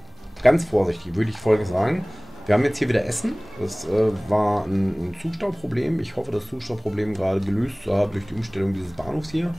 ganz vorsichtig würde ich folgendes sagen. Wir haben jetzt hier wieder Essen. Das äh, war ein, ein Zustauproblem. Ich hoffe, das Zustauproblem gerade gelöst zu haben durch die Umstellung dieses Bahnhofs hier.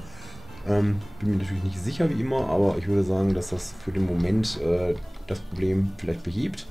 Ähm, bin mir natürlich nicht sicher wie immer, aber ich würde sagen, dass das für den Moment äh, das Problem vielleicht behebt.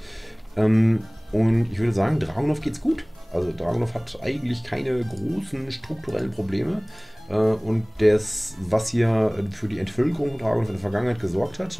Ähm, und ich würde sagen, Dragunov geht's gut. Also Dragunov hat eigentlich keine großen strukturellen Probleme. Äh, und das, was hier für die Entvölkerung von Dragunov in der Vergangenheit gesorgt hat,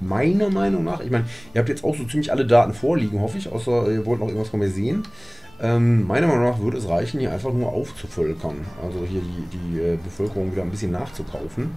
meiner Meinung nach, ich meine, ihr habt jetzt auch so ziemlich alle Daten vorliegen, hoffe ich, außer ihr wollt noch irgendwas von mir sehen. Ähm, meiner Meinung nach würde es reichen, hier einfach nur aufzuvölkern. Also hier die, die äh, Bevölkerung wieder ein bisschen nachzukaufen.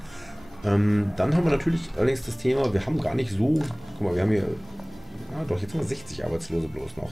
Ähm, dann haben wir natürlich allerdings das Thema, wir haben gar nicht so, guck mal, wir haben hier, ja doch, jetzt haben wir 60 Arbeitslose bloß noch.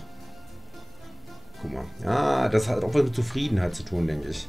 Guck mal, ja, das hat auch was mit Zufriedenheit zu tun, denke ich.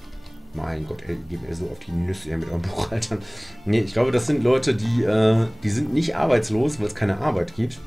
Mein Gott, ey, geht mir so auf die Nüsse mit euren Buchhaltern. Nee, ich glaube, das sind Leute, die, äh, die sind nicht arbeitslos, weil es keine Arbeit gibt.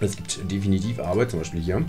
Es gibt definitiv Arbeit, zum Beispiel hier.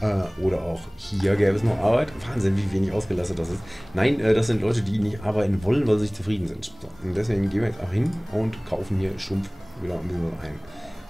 Äh, oder auch hier gäbe es noch Arbeit. Wahnsinn, wie wenig ausgelastet das ist. Nein, äh, das sind Leute, die nicht arbeiten wollen, weil sie sich zufrieden sind. So, und deswegen gehen wir jetzt auch hin und kaufen hier stumpf wieder ein bisschen ein.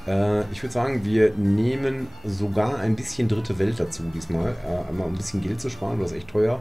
Äh, ich würde sagen, wir nehmen sogar ein bisschen dritte Welt dazu diesmal. Äh, einmal um ein bisschen Geld zu sparen, was echt teuer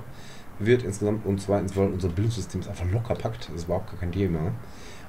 wird insgesamt und zweitens, weil unser Bildungssystem ist einfach locker packt. Das ist überhaupt gar kein Thema.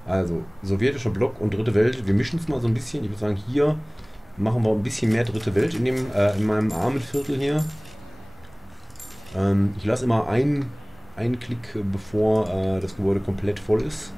Also, sowjetischer Block und dritte Welt, wir mischen es mal so ein bisschen. Ich würde sagen, hier machen wir ein bisschen mehr dritte Welt in, dem, äh, in meinem armen Viertel hier. Ähm, ich lasse immer einen, einen Klick, bevor äh, das Gebäude komplett voll ist.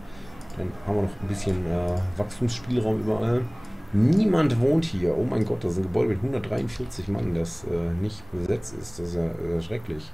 Dann haben wir noch ein bisschen äh, Wachstumsspielraum überall. Niemand wohnt hier. Oh mein Gott, das ist ein Gebäude mit 143 Mann, das äh, nicht besetzt ist. Das ist ja äh, schrecklich.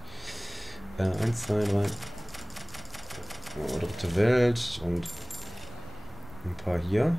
Äh, 1, 2, 3. Oh, dritte Welt und ein paar hier.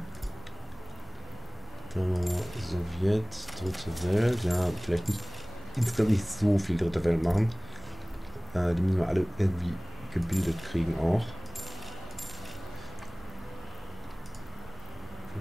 Sowjet, dritte Welt. Ja, vielleicht nicht insgesamt nicht so viel dritte Welt machen. Äh, die müssen wir alle irgendwie gebildet kriegen auch.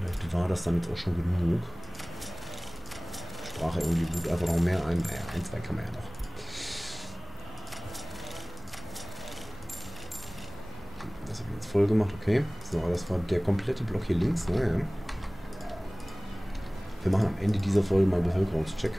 Vielleicht war das dann jetzt auch schon genug. Sprache irgendwie gut einfach noch mehr ein. Naja, ein, zwei kann man ja noch. Das habe ich jetzt voll gemacht, okay. So, das war der komplette Block hier links, ne? Ja. Wir machen am Ende dieser Folge mal Bevölkerungscheck.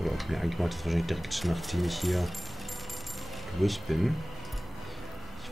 Oder ob mir eigentlich macht das wahrscheinlich direkt nachdem ich hier durch bin.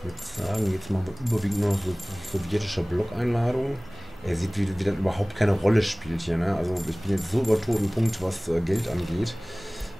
Würde sagen, jetzt machen wir überwiegend noch so sowjetischer Block-Einladung. Er sieht, wie, wie das überhaupt keine Rolle spielt hier. Ne? Also ich bin jetzt so über toten Punkt, was äh, Geld angeht.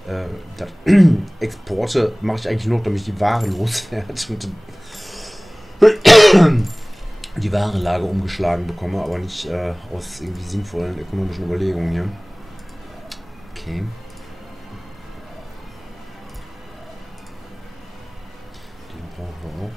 Äh, Exporte mache ich eigentlich nur, damit ich die Ware loswerde und die Warenlage umgeschlagen bekomme, aber nicht äh, aus irgendwie sinnvollen ökonomischen Überlegungen hier. Okay.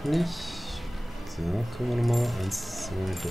Nicht. So, können wir nochmal. Eins, zwei,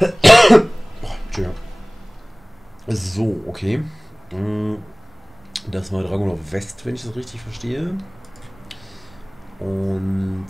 drei. oh, Entschuldigung. So, okay. Mm, das war Dragon of West, wenn ich das richtig verstehe. Und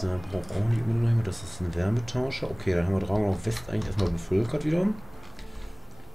da braucht auch nicht immer noch Das ist ein Wärmetauscher. Okay, dann haben wir Dragon of West eigentlich erstmal bevölkert wieder.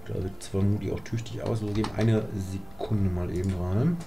Da wird zwar vermutlich auch tüchtig aus. Wir geben eine Sekunde mal eben rein.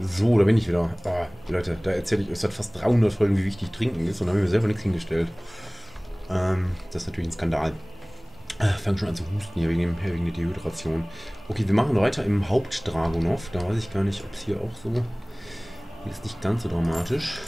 So, da bin ich wieder. Oh, Leute, da erzähle ich euch seit fast 300 Folgen, wie wichtig Trinken ist. Und da haben wir selber nichts hingestellt. Ähm, das ist natürlich ein Skandal. Äh, Fangen schon an zu husten hier wegen, dem, wegen der Dehydration. Okay, wir machen weiter im Hauptdragonov. Da weiß ich gar nicht, ob es hier auch so... Hier ist nicht ganz so dramatisch.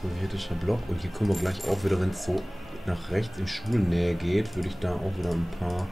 Sowjetischer Block. Und hier kommen wir gleich auch wieder, wenn es so nach rechts in Schulnähe geht, würde ich da auch wieder ein paar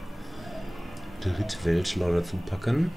Drittweltler dazu packen.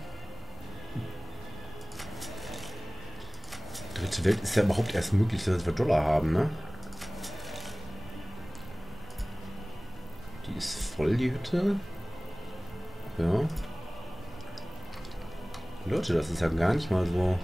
Dritte Welt ist ja überhaupt erst möglich, dass wir Dollar haben, ne? Die ist voll, die Hütte. Ja. Leute, das ist ja gar nicht mal so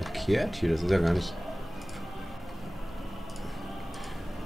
verkehrt hier. Das ist ja gar nicht...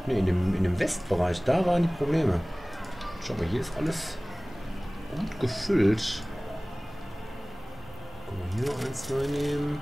Ne, in dem, in dem Westbereich, da waren die Probleme. Schau mal, hier ist alles gut gefüllt. Guck mal, hier noch ein, zwei nehmen.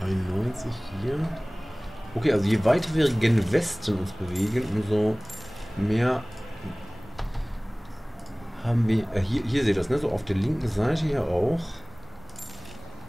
91 hier. Okay, also je weiter wir gen Westen uns bewegen, umso mehr haben wir... Äh, hier, hier seht ihr das, ne? So auf der linken Seite hier auch.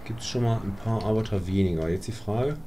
Gibt es schon mal ein paar Arbeiter weniger. Jetzt die Frage...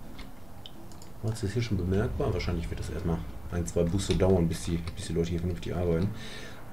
Was ist hier schon bemerkbar? Wahrscheinlich wird das erstmal ein, zwei Busse dauern, bis die, bis die Leute hier vernünftig arbeiten.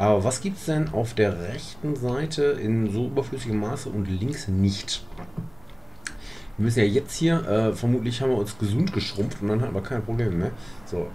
Aber was gibt es denn auf der rechten Seite in so überflüssigem Maße und links nicht? Wir müssen ja jetzt hier, äh, vermutlich haben wir uns gesund geschrumpft und dann haben wir keine Probleme mehr. So,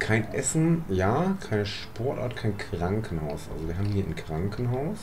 kein Essen, ja, keine Sportart, kein Krankenhaus. Also wir haben hier ein Krankenhaus.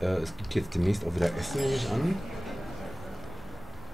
Äh, es gibt jetzt demnächst auch wieder Essen, nehme ich an.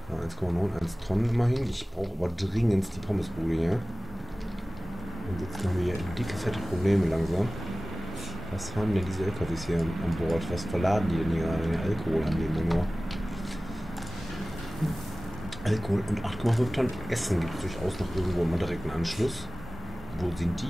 Ja, 1,91 Tonnen immerhin. Ich brauche aber dringend die Pommesbude hier. Und jetzt haben wir hier dicke, fette Probleme langsam. Was haben denn diese LKWs hier an Bord? Was verladen die denn hier gerade? Alkohol haben die immer nur. Alkohol und 8,5 Tonnen Essen gibt es durchaus noch irgendwo im direkten Anschluss. Wo sind die?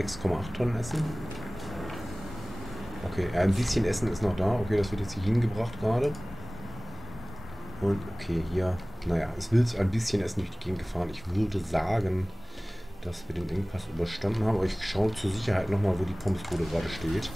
6,8 Tonnen Essen. Okay, ein bisschen Essen ist noch da. Okay, das wird jetzt hier hingebracht gerade. Und okay, hier, naja, es wird ein bisschen Essen durch die Gegend gefahren. Ich würde sagen, dass wir den Engpass überstanden haben. Aber ich schaue zur Sicherheit nochmal, wo die Pommesbude gerade steht.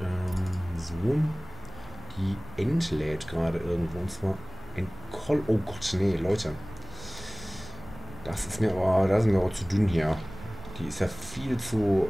Ähm, so die entlädt gerade irgendwo. Und zwar ein Koll. Oh Gott, nee, Leute. Das ist mir aber, da sind wir auch zu dünn hier. Die ist ja viel zu.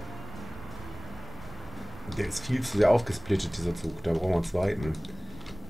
Der ist viel zu sehr aufgesplittet, dieser Zug. Da brauchen wir einen zweiten.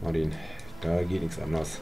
Martin, da geht nichts anders.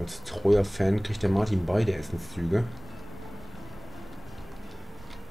Als treuer Fan kriegt der Martin beide Essenszüge.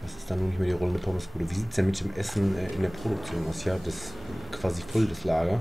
Das ist dann nun nicht mehr die rollende Pommesbude. Wie sieht es denn mit dem Essen äh, in der Produktion aus? Ja, das quasi voll das Lager.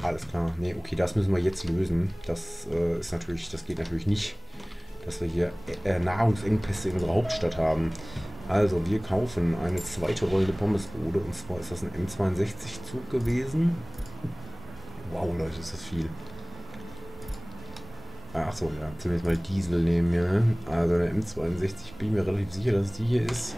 Alles klar. Ne, okay, das müssen wir jetzt lösen. Das äh, ist natürlich, das geht natürlich nicht, dass wir hier äh, Nahrungsengpässe in unserer Hauptstadt haben. Also, wir kaufen eine zweite rollende Pommesbude. Und zwar ist das ein M62-Zug gewesen. Wow, Leute, ist das viel. Achso, ja, zunächst mal Diesel nehmen wir. Ne? Also der M62 bin ich mir relativ sicher, dass die hier ist.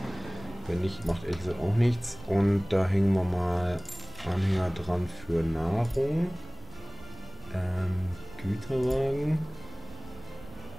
Wenn nicht, macht ehrlich gesagt auch nichts. Und da hängen wir mal Anhänger dran für Nahrung. Ähm, Güterwagen.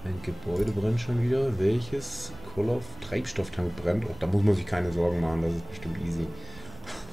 Ein Gebäude brennt schon wieder. Welches? Koloff Treibstofftank brennt. Oh, da muss man sich keine Sorgen machen, das ist bestimmt easy.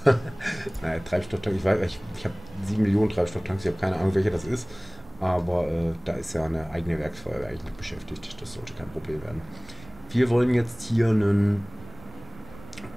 naja, Treibstofftank, ich weiß, ich, ich habe 7 Millionen Treibstofftanks, ich habe keine Ahnung, welcher das ist. Aber äh, da ist ja eine eigene Werksfeuerwehr eigentlich beschäftigt. Das sollte kein Problem werden. Wir wollen jetzt hier einen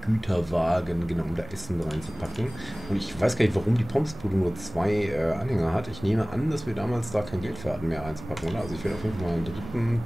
Güterwagen, genau, um da Essen reinzupacken. Und ich weiß gar nicht, warum die Pommesbude nur zwei äh, Anhänger hat. Ich nehme an, dass wir damals da kein Geld für hatten, mehr einzupacken, oder? Also ich werde auf jeden Fall einen dritten,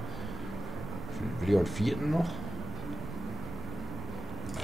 will ich auch einen vierten noch?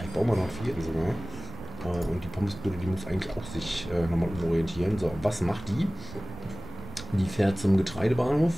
Ich baue mal noch einen vierten sogar. Äh, und die Pommesbude, die muss eigentlich auch sich äh, nochmal umorientieren. So, was macht die? Die fährt zum Getreidebahnhof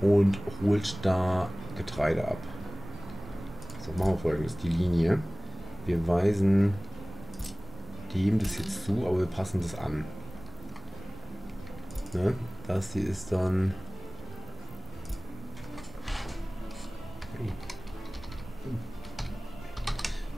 und holt da Getreide ab. So, machen wir folgendes. Die Linie. Wir weisen dem das jetzt zu, aber wir passen das an. Ne? Das hier ist dann...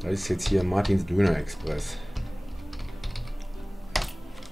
Das ist jetzt hier Martins Döner Express.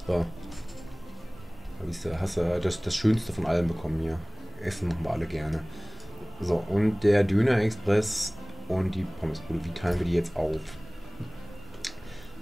So. Da hast du das, das Schönste von allem bekommen hier. Essen machen wir alle gerne. So, und der Döner Express und die Pommesbude, wie teilen wir die jetzt auf?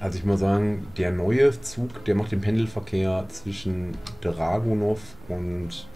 Also ich muss sagen, der neue Zug, der macht den Pendelverkehr zwischen Dragunov und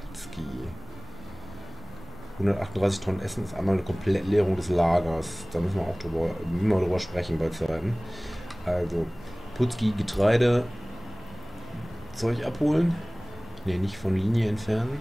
Putski. 138 Tonnen Essen ist einmal eine Komplettleerung des Lagers. Da müssen wir auch drüber, immer drüber sprechen bei Zeiten. Also, Putski Getreide, Zeug abholen. Ne, nicht von Linie entfernen.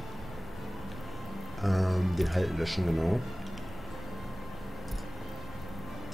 Ähm, den Halt löschen, genau.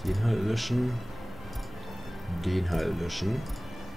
Den Halt löschen den halt löschen.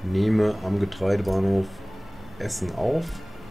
Nehme am Getreidebahnhof Essen auf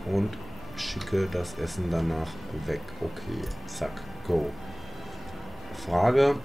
und schicke das Essen danach weg. Okay, zack, go. Frage,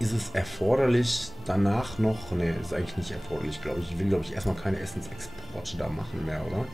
ist es erforderlich danach noch, ne, ist eigentlich nicht erforderlich, glaube ich. Ich will, glaube ich, erstmal keine Essensexporte da machen mehr, oder?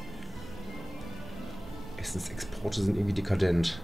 Essensexporte sind irgendwie dekadent.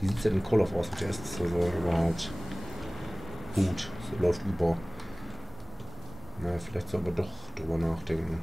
Wie sieht es denn in Koloff aus mit der Essensversorgung überhaupt? Gut, so läuft über. Na, vielleicht sollen wir doch drüber nachdenken.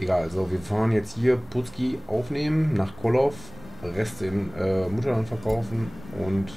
Egal, also wir fahren jetzt hier Putski aufnehmen nach Kolov, Rest in äh, Mutterland verkaufen und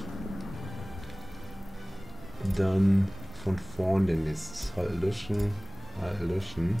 dann von vorn den Mist. Halt löschen, halt löschen.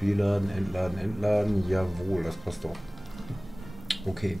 Beladen, entladen, entladen. Jawohl, das passt doch. Okay.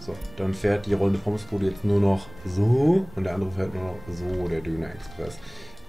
So, dann fährt die rollende Pommesbude jetzt nur noch so und der andere fährt nur noch so, der Döner Express.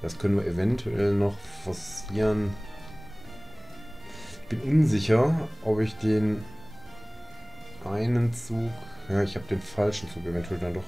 Das können wir eventuell noch forcieren. Ich bin unsicher, ob ich den einen Zug... Ja, ich habe den falschen Zug eventuell dann doch...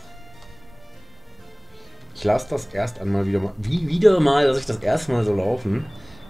Ich lasse das erst einmal wieder mal... Wie wieder mal, dass ich das erstmal so laufen.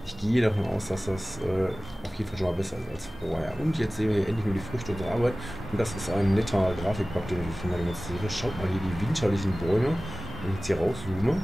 Ich gehe davon aus, dass das äh, auf jeden Fall schon mal besser ist als vorher. Und jetzt sehen wir hier endlich nur die Früchte unserer Arbeit. Und das ist ein netter Grafikpack, den ich schon mal. Schaut mal hier die winterlichen Bäume. Wenn ich jetzt hier rauszoome.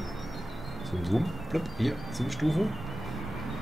So, Zoom, blub, hier, Zoom-Stufe.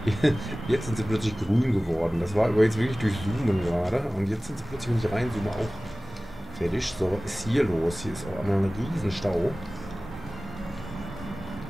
Jetzt sind sie plötzlich grün geworden. Das war aber jetzt wirklich durch Zoomen gerade. Und jetzt sind sie plötzlich, wenn ich reinzoome, auch fertig. So, was ist hier los? Hier ist auch einmal ein riesen Stau.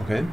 Okay.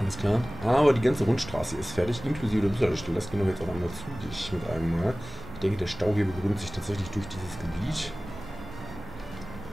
Alles klar. Aber die ganze Rundstraße ist fertig, inklusive der Bushaltestelle. Das geht noch jetzt auch einmal zügig mit einem Mal. Ich denke, der Stau hier begründet sich tatsächlich durch dieses Gebiet.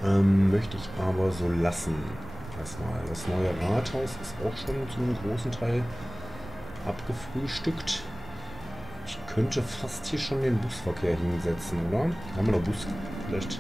Ähm, möchte ich aber so lassen. Erstmal. Das neue Rathaus ist auch schon zu einem großen Teil abgefrühstückt. Ich könnte fast hier schon den Busverkehr hinsetzen, oder? Haben wir noch Bus? Vielleicht.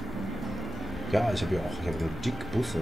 Ja, ich habe ja auch, ich habe nur dick Busse.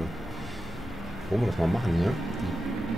Wollen wir das mal machen hier?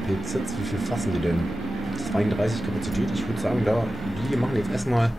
Die PZs, wie viel fassen die denn? 32 Kapazität. Ich würde sagen, da die machen jetzt erstmal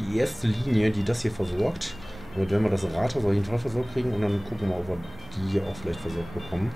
die erste Linie, die das hier versorgt. Und wenn wir das Rathaus auf jeden Fall versorgt kriegen und dann gucken wir, ob wir die hier auch vielleicht versorgt bekommen.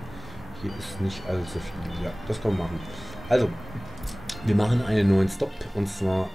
Hier ist nicht allzu viel. Ja, das können wir machen. Also, wir machen einen neuen Stop. Und zwar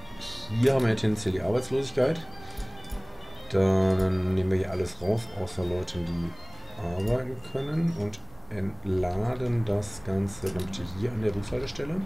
hier haben wir tendenziell die Arbeitslosigkeit. Dann nehmen wir hier alles raus, außer Leute, die arbeiten können. Und entladen das Ganze dann bitte hier an der Bushaltestelle.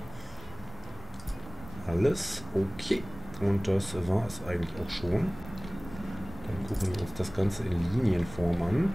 Alles okay. Und das war es eigentlich auch schon. Dann gucken wir uns das Ganze in Linienform an.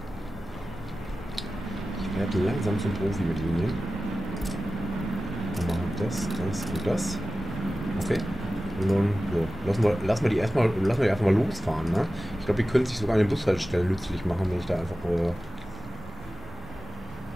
Ich werde langsam zum Profi mit Linien. Dann machen wir das, das und das. Okay. Und dann, ja, lassen wir, lassen wir die erstmal, lassen wir die einfach mal losfahren, ne? Ich glaube, die können sich sogar an den Bushaltestellen nützlich machen, wenn ich da einfach äh,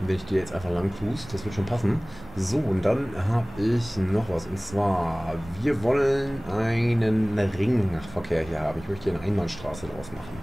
wenn ich dir jetzt einfach lang cruise, das wird schon passen. So, und dann habe ich noch was. Und zwar, wir wollen einen Ringverkehr hier haben. Ich möchte hier eine Einbahnstraße draus machen.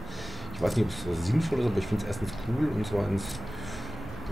Ich weiß nicht, ob es sinnvoll ist, aber ich finde es erstens cool und zweitens,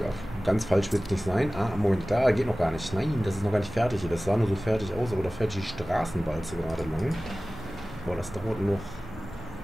ja, ganz falsch wird es nicht sein. Ah, Moment, da geht noch gar nicht. Nein, das ist noch gar nicht fertig. Das sah nur so fertig aus, aber da fährt die Straßenbalze gerade lang. Boah, das dauert noch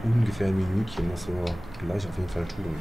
ungefähr ein Minütchen, was wir gleich auf jeden Fall tun.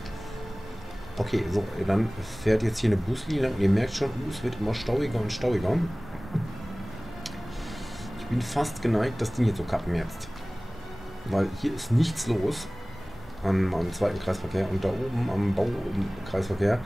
Okay, so, dann fährt jetzt hier eine Buslinie und ihr merkt schon, uh, es wird immer stauiger und stauiger. Ich bin fast geneigt, das Ding hier zu kappen jetzt. Weil hier ist nichts los. am, am zweiten Kreisverkehr und da oben am Baukreisverkehr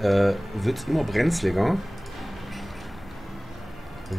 äh, wird es immer brenzliger.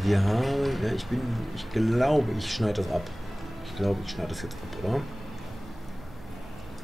Wir haben, ja, ich bin, ich glaube, ich schneide das ab. Ich glaube, ich schneide das jetzt ab, oder?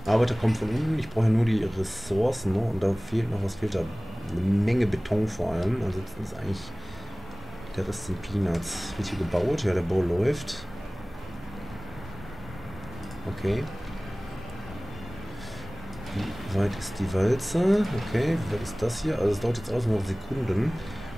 Arbeiter kommt von unten, ich brauche nur die Ressourcen, ne? Und da fehlt noch, was fehlt da? Eine Menge Beton vor allem. Ansonsten ist eigentlich der Rest sind Peanuts. Wird hier gebaut? Ja, der Bau läuft. Okay. Wie weit ist die Walze? Okay, wie weit ist das hier? Also es dauert jetzt auch noch Sekunden.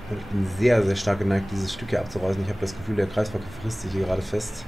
Und ich bin sehr, sehr stark geneigt, dieses Stück hier abzureißen. Ich habe das Gefühl, der Kreisverkehr frisst sich hier gerade fest,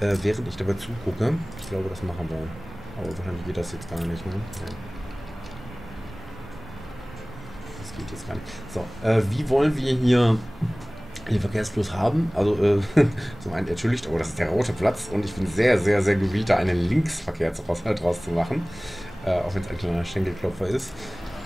äh, während ich dabei zugucke. Ich glaube, das machen wir. Aber wahrscheinlich geht das jetzt gar nicht, ne? Ja. Das geht jetzt gar nicht. So, äh, wie wollen wir hier den Verkehrsfluss haben. Also äh, zum einen entschuldigt, aber das ist der rote Platz und ich bin sehr, sehr, sehr gewillt, da einen Linksverkehrshaushalt draus zu machen. Äh, auch wenn es ein kleiner Schenkelklopfer ist.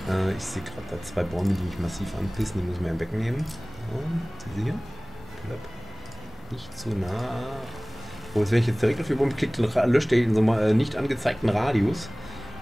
Äh, ich sehe gerade da zwei Bäume, die mich massiv anpissen, die muss ich mir im Becken nehmen. So, diese hier. Nicht zu nah. Oh, wenn ich jetzt direkt auf die Bäume klicke, dann löscht er in so mal äh, nicht angezeigten Radius.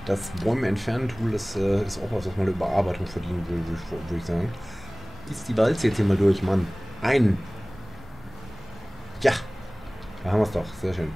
Das Bäume entfernen Tool, das äh, ist auch was, was eine Überarbeitung verdienen will, würde ich, sagen. Ist die Walze jetzt hier mal durch, Mann. Ein. Ja. Da haben wir es doch. Sehr schön.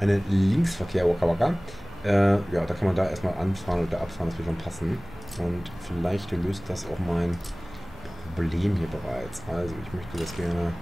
Eine Linksverkehr Waka Waka. Äh, ja, da kann man da erstmal anfahren oder abfahren, das wird schon passen. Und vielleicht löst das auch mein Problem hier bereits. Also ich möchte das gerne.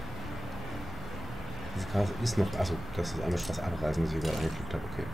Diese Karte ist noch. Achso, das ist einmal Straße abreißen, was ich gerade eingeklickt habe. Okay.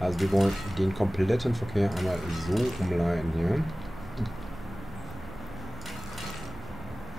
Also wir wollen den kompletten Verkehr einmal so umleiten hier.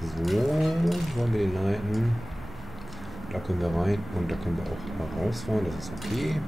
So, wollen wir den leiten. Da können wir rein und da können wir auch rausfahren. Das ist okay.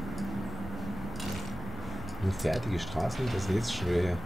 Nur fertige Straßen, das ist jetzt schwer.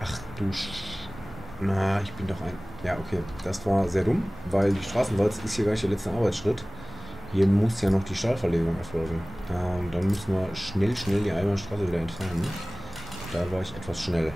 Ach du Sch Na, ich bin doch ein... Ja, okay. Das war sehr dumm, weil die Straßenwalz ist hier gar nicht der letzte Arbeitsschritt. Hier muss ja noch die Stahlverlegung erfolgen. Ähm, dann müssen wir schnell, schnell die Eimerstraße wieder entfernen. Da war ich etwas schnell.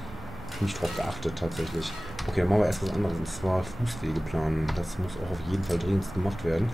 Nicht drauf geachtet, tatsächlich. Okay, dann machen wir erst was anderes, und zwar Fußwege planen. Das muss auch auf jeden Fall dringend gemacht werden.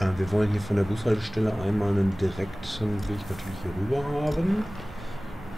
Äh, wir wollen hier von der Bushaltestelle einmal einen direkten Weg natürlich hier rüber haben.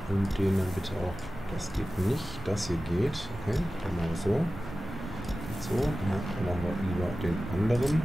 Und den dann bitte auch, das geht nicht, das hier geht. Okay, dann machen wir so. So, ja, dann machen wir lieber den anderen.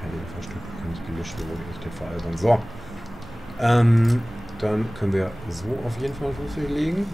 Teileinfrastruktur kann nicht gelöscht werden, echt der veralbern. So. Ähm, dann können wir so auf jeden Fall Fußweg legen.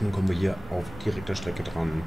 Dann kommen wir hier auf direkter Strecke dran.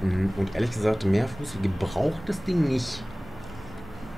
Mhm, und ehrlich gesagt, mehr Fußwege braucht das Ding nicht.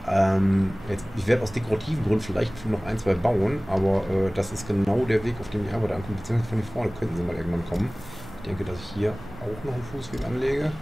Ähm, jetzt, ich werde aus dekorativen Gründen vielleicht noch ein, zwei bauen, aber äh, das ist genau der Weg, auf dem die Arbeit ankommt, beziehungsweise von vorne könnten sie mal irgendwann kommen. Ich denke, dass ich hier auch noch einen Fußweg anlege.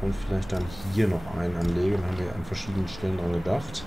Und vielleicht dann hier noch einen anlege. Dann haben wir an verschiedenen Stellen dran gedacht.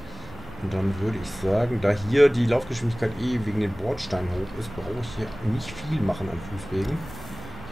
Und dann würde ich sagen, da hier die Laufgeschwindigkeit eh wegen den Bordsteinen hoch ist, brauche ich hier nicht viel machen an Fußwegen.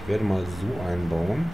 Ich werde mal so einbauen.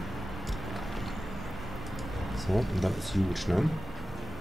So, und dann ist gut, ne?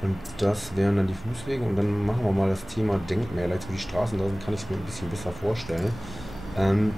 Und das wären dann die Fußwege. Und dann machen wir mal das Thema Denkmäler. Jetzt, wo die Straßen da sind, kann ich es mir ein bisschen besser vorstellen. Ähm,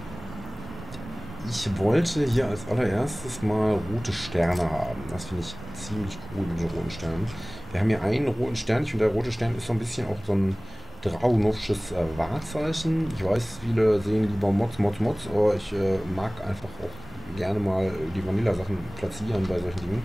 ich wollte hier als allererstes mal rote Sterne haben. Das finde ich ziemlich cool mit den roten Sternen. Wir haben hier einen roten Stern. Ich finde, der rote Stern ist so ein bisschen auch so ein Dragonovsches äh, Wahrzeichen. Ich weiß, viele sehen lieber Mods, Mods, Mods, aber ich äh, mag einfach auch gerne mal die Vanilla-Sachen platzieren bei solchen Dingen.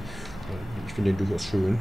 Ich finde den durchaus schön.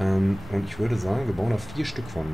Ähm, und ich würde sagen, wir bauen da vier Stück von.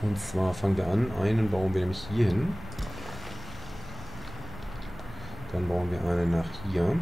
Und zwar fangen wir an, einen bauen wir nämlich hier hin. Dann bauen wir einen nach hier.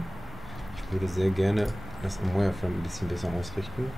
Ich würde sehr gerne das am Wireframe ein bisschen besser ausrichten.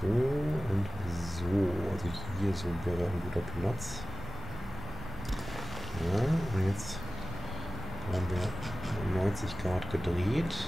So und so. Also hier so wäre ein guter Platz. Ja, und jetzt haben wir 90 Grad gedreht.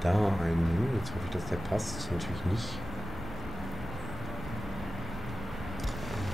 Da einen. Jetzt hoffe ich, dass der passt. Natürlich nicht.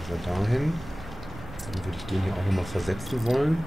Also dahin. Dann würde ich den hier auch nochmal versetzen wollen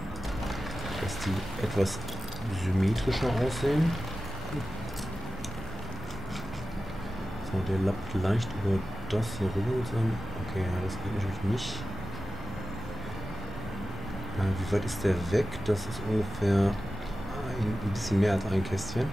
dass die etwas symmetrischer aussehen. So, der lappt leicht über das hier rüber. Okay, das geht natürlich nicht. Äh, wie weit ist der weg? Das ist ungefähr ein bisschen mehr als ein Kästchen.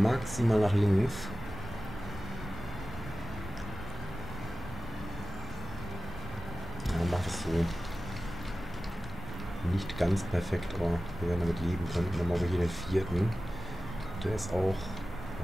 Maximal nach links. Ja, mach es so. Nicht ganz perfekt, aber wir werden damit leben können. dann machen wir hier den vierten. Der ist auch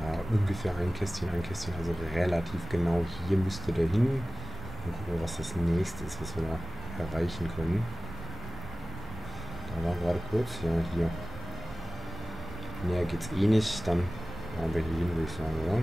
ja, ungefähr ein Kästchen, ein Kästchen, also relativ genau hier müsste der hin. Und gucken wir, was das nächste ist, was wir da erreichen können. Da war gerade kurz, ja, hier. Näher geht's eh nicht, dann machen wir hier hin, würde ich sagen, oder?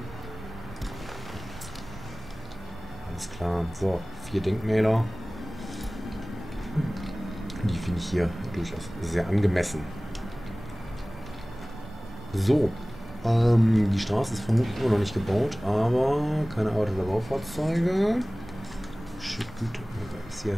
Alles klar. So, vier Denkmäler. Die finde ich hier durchaus sehr angemessen. So, ähm, die Straße ist vermutlich immer noch nicht gebaut, aber keine Arbeit der Baufahrzeuge. Shit, gut, ist hier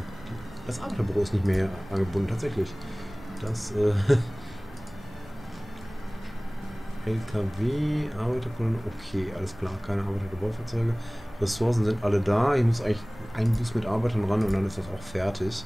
das Arbeiterbüro ist nicht mehr angebunden, tatsächlich. Das, äh, LKW, Arbeiterkolonnen, okay, alles klar, keine Arbeiter der Baufahrzeuge. Ressourcen sind alle da, ich muss eigentlich ein Bus mit Arbeitern ran und dann ist das auch fertig.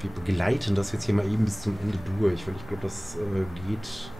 Wir begleiten das jetzt hier mal eben bis zum Ende durch, weil ich glaube, das äh, geht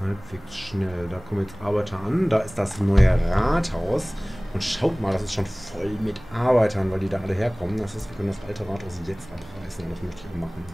halbwegs schnell. Da kommen jetzt Arbeiter an. Da ist das neue Rathaus. Und schaut mal, das ist schon voll mit Arbeitern, weil die da alle herkommen. Das heißt, wir können das alte Rathaus jetzt abreißen. Und das möchte ich auch machen.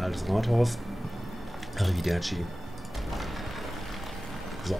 Altes Rathaus. Arrivederci. So.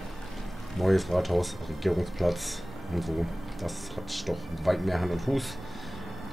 Neues Rathaus, Regierungsplatz und so. Das hat doch weit mehr Hand und Fuß.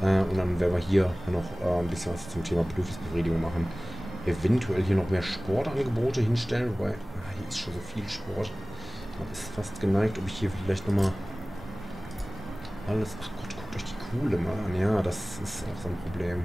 Äh, und dann werden wir hier noch äh, ein bisschen was zum Thema Bedürfnisbefriedigung machen eventuell hier noch mehr Sportangebote hinstellen, wobei, ah, hier ist schon so viel Sport. Man ist fast geneigt, ob ich hier vielleicht nochmal alles... Ach Gott, guckt euch die Kuhle mal an. Ja, das ist auch so ein Problem.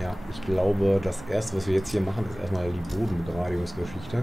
Ja, ich glaube, das erste, was wir jetzt hier machen, ist erstmal die Bodenbegradigungsgeschichte.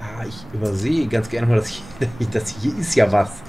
Ah, ich übersehe ganz gerne mal, dass hier, das hier ist ja was.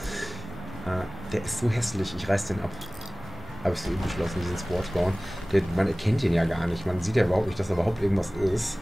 Ah, der ist so hässlich, ich reiß den ab habe ich so beschlossen, diesen Sport bauen. Der, man erkennt ihn ja gar nicht. Man sieht ja überhaupt nicht, dass da überhaupt irgendwas ist.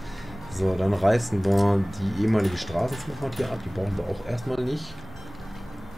So, dann reißen wir die ehemalige Straßenzufahrt hier ab. Die brauchen wir auch erstmal nicht.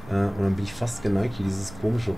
Äh, und dann bin ich fast geneigt, hier dieses komische,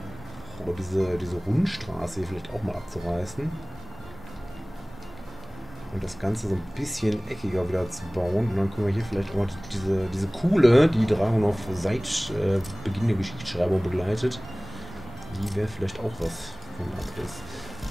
oder diese, diese Rundstraße hier vielleicht auch mal abzureißen. Und das Ganze so ein bisschen eckiger wieder zu bauen. Und dann können wir hier vielleicht auch diese, diese Kuhle, die Dragunov seit äh, Beginn der Geschichtsschreibung begleitet, die wäre vielleicht auch was von Abriss.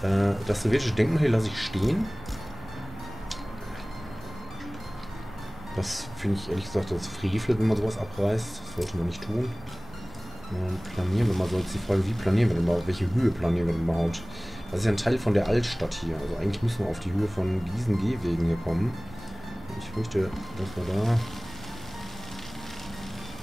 Äh, das sowjetische Denkmal hier lasse ich stehen. Das finde ich ehrlich gesagt das Frevel, wenn man sowas abreißt. Das sollte man nicht tun. Und planieren wir mal so jetzt die Frage, wie planieren wir denn überhaupt? Welche Höhe planieren wir denn überhaupt? Das ist ja ein Teil von der Altstadt hier. Also eigentlich müssen wir auf die Höhe von diesen Gehwegen hier kommen. Ich fürchte, dass wir da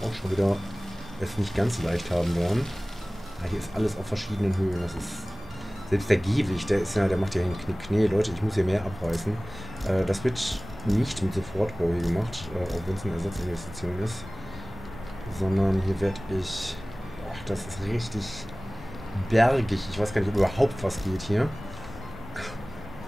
auch schon wieder es nicht ganz leicht haben werden. Ah, hier ist alles auf verschiedenen Höhen. Das ist selbst der Gehweg, der ist ja, der macht ja einen Knick. Nee, Leute, ich muss hier mehr abreißen. Äh, das wird nicht mit Sofortbau hier gemacht, äh, auch wenn es eine Ersatzinvestition ist. Sondern hier werde ich... Ach, das ist richtig bergig. Ich weiß gar nicht, ob überhaupt was geht hier.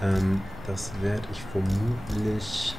Ähm, das werde ich vermutlich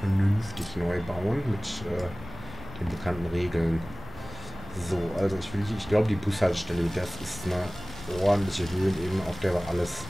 vernünftig neu bauen mit äh, den bekannten Regeln. So, also ich will, ich glaube die Bushaltestelle, das ist eine ordentliche Höhenebene, auf der wir alles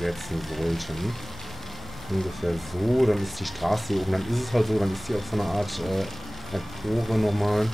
setzen sollten. Ungefähr so, dann ist die Straße hier oben, dann ist es halt so, dann ist die auf so einer Art äh, Empore nochmal.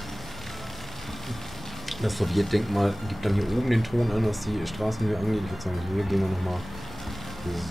Das Sowjetdenkmal gibt dann hier oben den Ton an, was die Straßenhöhe angeht. Ich würde sagen, hier gehen wir nochmal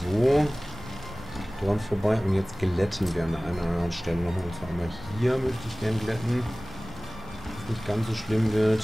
so dran vorbei und jetzt glätten wir an einer anderen Stelle nochmal. Und zwar einmal hier möchte ich gerne glätten nicht ganz so schlimm wird.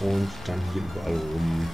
Und dann hier überall rum.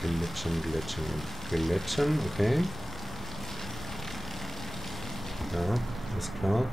Glätten, glätten, glätten, okay. Ja, alles klar.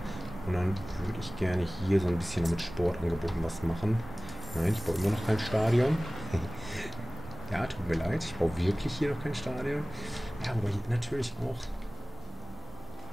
Und dann würde ich gerne hier so ein bisschen mit Sportangeboten was machen. Nein, ich baue immer noch kein Stadion. ja, tut mir leid, ich baue wirklich hier noch kein Stadion. Ja, aber natürlich auch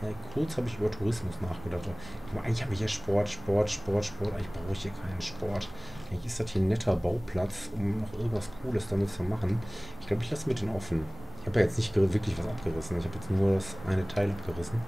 ja, kurz habe ich über Tourismus nachgedacht. Aber eigentlich habe ich ja Sport, Sport, Sport, Sport. Eigentlich brauche ich hier keinen Sport. Eigentlich ist das hier ein netter Bauplatz, um noch irgendwas Cooles damit zu machen. Ich glaube, ich lasse mit den offen. Ich habe ja jetzt nicht wirklich was abgerissen. Ich habe jetzt nur das eine Teil abgerissen.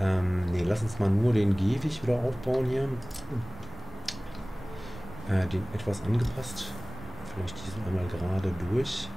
Ähm, ne, lass uns mal nur den Gehweg wieder aufbauen hier. Äh, den etwas angepasst. Vielleicht diesen einmal gerade durch.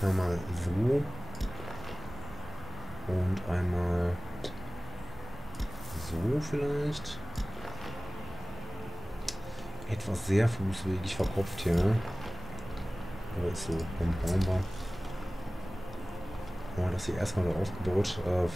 Einmal so und einmal so vielleicht. Etwas sehr fußwegig verkopft hier. Aber ist so. Dann bauen wir. Ja, das hier erstmal so aufgebaut. Äh,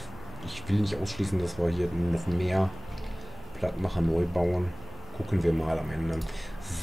ich will nicht ausschließen, dass wir hier noch mehr Plattmacher neu bauen. Gucken wir mal am Ende.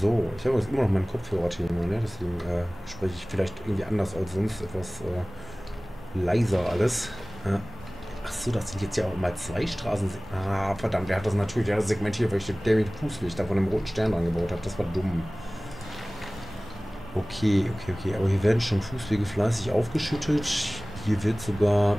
So, ich habe jetzt immer noch mein Kopfhörerthema, ne? deswegen äh, spreche ich vielleicht irgendwie anders als sonst, etwas äh, leiser alles. Äh, ach so, das sind jetzt ja auch mal zwei Straßen. Ah, verdammt, der hat das natürlich der hat das segmentiert, weil ich den David Fußweg da von dem roten Stern dran gebaut habe. Das war dumm. Okay, okay, okay. Aber hier werden schon Fußwege fleißig aufgeschüttet. Hier wird sogar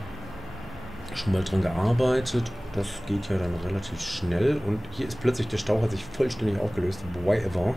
schon mal dran gearbeitet. Das geht ja dann relativ schnell. Und hier ist plötzlich der Stau hat sich vollständig aufgelöst. Why ever?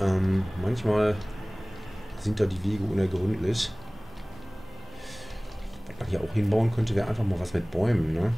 Ähm, manchmal sind da die Wege unergründlich. Was man hier auch hinbauen könnte, wäre einfach mal was mit Bäumen, ne?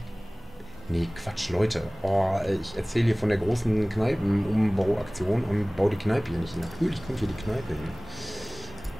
Nee, Quatsch, Leute. Oh, ich erzähle hier von der großen Kneipenumbauaktion und baue die Kneipe hier nicht hin. Natürlich kommt hier die Kneipe hin.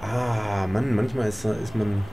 Ah, Mann, manchmal ist, ist man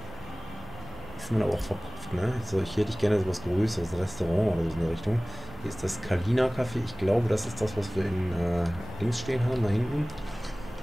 ist man aber auch verkopft, ne? So, hier hätte ich gerne sowas Größeres, ein Restaurant oder so in der Richtung. Hier ist das Kalina Café. Ich glaube, das ist das, was wir in äh, Dings stehen haben, da hinten.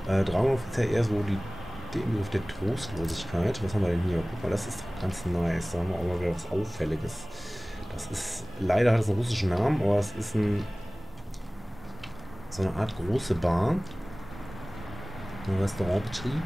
Äh, Dragonhof ist ja eher so die, der Begriff der Trostlosigkeit. Was haben wir denn hier? Guck mal, das ist ganz nice. Da haben wir auch mal wieder was Auffälliges. Das ist, leider hat es einen russischen Namen, aber es ist ein, so eine Art große Bar. Ein Restaurantbetrieb.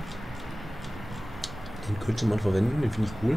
Den könnte man verwenden, den finde ich cool.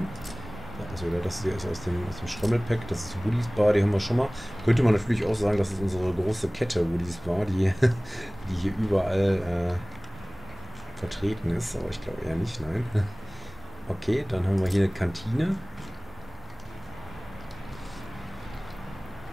Also das hier ist aus dem, aus dem Schrömmelpack, das ist Woodies Bar, die haben wir schon mal. Könnte man natürlich auch sagen, das ist unsere große Kette Woodies Bar, die, die hier überall äh, vertreten ist, aber ich glaube eher nicht, nein. Okay, dann haben wir hier eine Kantine.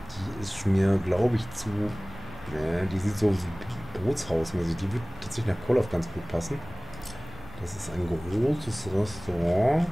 Die ist mir, glaube ich, zu... Äh, die sieht so Bootshausmäßig. Die wird tatsächlich nach Koloff ganz gut passen. Das ist ein großes Restaurant.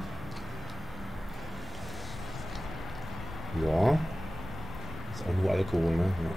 Ja. Ist auch nur Alkohol, ne? Ja.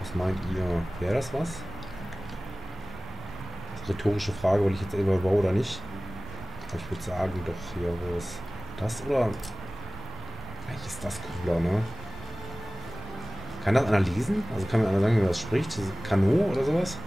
Was meint ihr? Wäre das was? Das ist eine rhetorische Frage, weil ich jetzt immer baue oder nicht. Aber ich würde sagen, doch hier, wo ist das oder? Eigentlich ist das cooler, ne? Kann das einer lesen? Also kann mir einer sagen, wie das spricht? Kano oder sowas?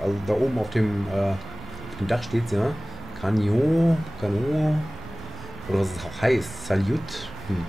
Also da oben auf dem, äh, auf dem Dach steht es ja. Canio, Kano. Oder was es auch heißt. Salut. Hm.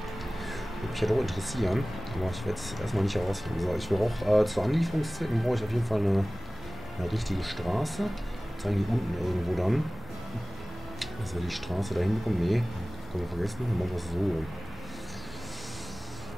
Würde mich ja doch interessieren. Aber ich werde es erstmal nicht herausfinden. So, ich brauche äh, zur Anlieferungszwecken brauche ich auf jeden Fall eine, eine richtige Straße. Zeigen die unten irgendwo dann. Dass wir die Straße dahin bekommen. Nee, können wir vergessen. Dann machen wir es so.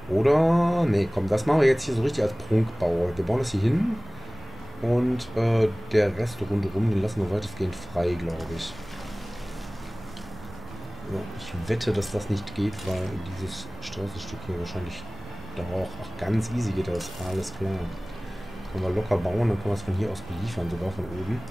Oder, nee, komm, das machen wir jetzt hier so richtig als Prunkbau. Wir bauen das hier hin. Und äh, der Rest rundherum, den lassen wir weitestgehend frei, glaube ich. Ja, ich wette, dass das nicht geht, weil dieses Straßenstück hier wahrscheinlich da auch ach, ganz easy geht das. Alles klar. Können wir locker bauen, dann können wir es von hier aus beliefern, sogar von oben.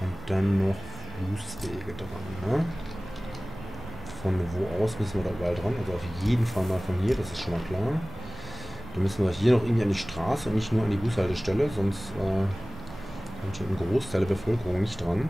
Und dann noch Fußwege dran, ne? Von wo aus müssen wir da überall dran? Also auf jeden Fall mal von hier, das ist schon mal klar. Dann müssen wir hier noch irgendwie an die Straße und nicht nur an die Bushaltestelle, sonst äh, kommt hier ein Großteil der Bevölkerung nicht dran.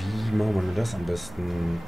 Wie machen wir denn das am besten?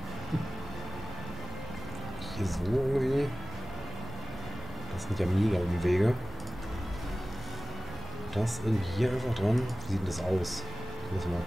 Hier so irgendwie. Das sind ja mega Umwege. Das irgendwie hier einfach dran. Wie sieht das aus? Müssen wir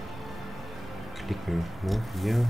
klicken. Ne? Hier.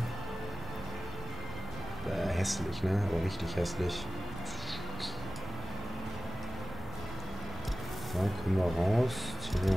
Äh, hässlich, ne? Aber richtig hässlich. Da können wir raus. Tja.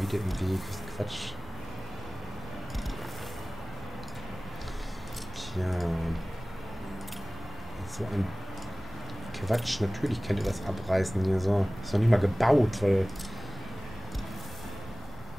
Wieder im Weg. Quatsch. Tja. So ein Quatsch. Natürlich könnt ihr das abreißen hier so. Ist noch nicht mal gebaut, weil...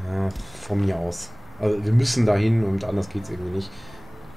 Ja, von mir aus. Also wir müssen dahin und anders geht es irgendwie nicht.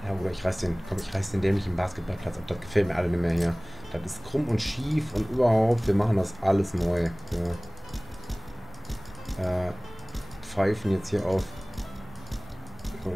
Ja, oder ich reiß den, komm, ich reiß den dämlichen Basketballplatz ab. Das gefällt mir alle nicht mehr hier. Das ist krumm und schief und überhaupt, wir machen das alles neu. Ja. Äh, pfeifen jetzt hier auf.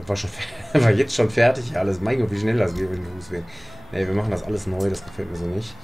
War, schon, war jetzt schon fertig alles. Mein Gott, wie schnell das geht mit dem Fußweg. Ne, wir machen das alles neu, das gefällt mir so nicht.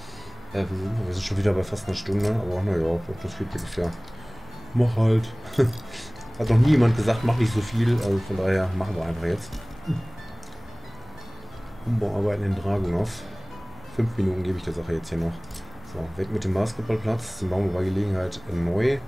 Äh, wir sind schon wieder bei fast einer Stunde, aber naja, das geht jedes Jahr. Mach halt. Hat noch nie jemand gesagt, mach nicht so viel, also von daher machen wir einfach jetzt. Umbauarbeiten in Dragunov. Fünf Minuten gebe ich der Sache jetzt hier noch. So, weg mit dem Basketballplatz. Den bauen wir bei Gelegenheit neu.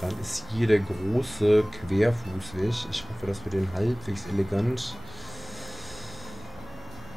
Dann ist hier der große Querfußweg. Ich hoffe, dass wir den halbwegs elegant...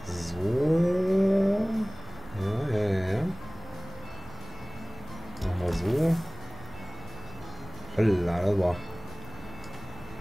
So... Ja, ja, ja, ja. Wir so. Holla, das war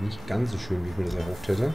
nicht ganz so schön, wie ich mir das erhofft hätte.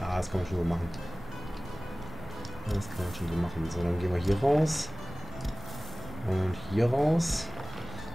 Ah, das kann man schon so machen. Das kann man schon so machen. So, dann gehen wir hier raus. Und hier raus.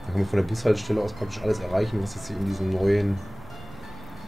Dann können wir von der Bushaltestelle aus praktisch alles erreichen, was jetzt hier in diesem neuen...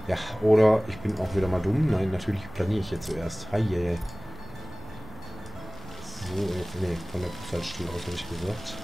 Ja, oder ich bin auch wieder mal dumm. Nein, natürlich planiere ich jetzt zuerst. Hi, yeah. So, nee, von der Bushaltestelle aus habe ich gesagt.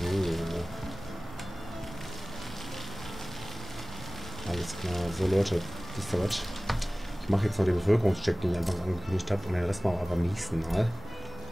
So. Alles klar. So, Leute, wisst ihr was? Ich mache jetzt noch den Bevölkerungscheck, den ich einfach angekündigt habe, und den Rest machen wir aber beim nächsten Mal.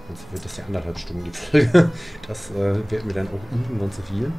Sonst wird das ja anderthalb Stunden die Folge. Das äh, wird mir dann auch irgendwann zu viel.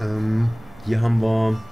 Ähm, hier haben wir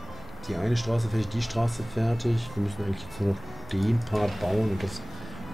die eine Straße fertig, die Straße fertig. Wir müssen eigentlich jetzt nur noch den Part bauen und das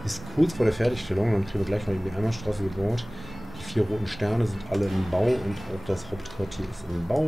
ist kurz vor der Fertigstellung. Dann kriegen wir gleich noch die Einbahnstraße gebaut. Die vier roten Sterne sind alle im Bau und auch das Hauptquartier ist im Bau.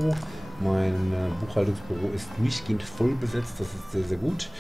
Mein äh, Buchhaltungsbüro ist durchgehend voll besetzt, das ist sehr, sehr gut.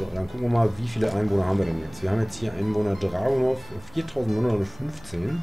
So, dann gucken wir mal, wie viele Einwohner haben wir denn jetzt. Wir haben jetzt hier Einwohner Dragunov 4915.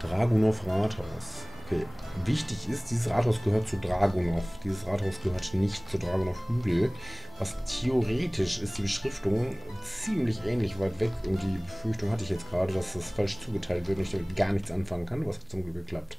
Dragunov Rathaus. Okay, wichtig ist, dieses Rathaus gehört zu Dragunov. Dieses Rathaus gehört nicht zu Dragunov Hügel. Was theoretisch ist die Beschriftung ziemlich ähnlich weit weg. Und die Befürchtung hatte ich jetzt gerade, dass das falsch zugeteilt wird und ich damit gar nichts anfangen kann. Was hat zum Glück geklappt.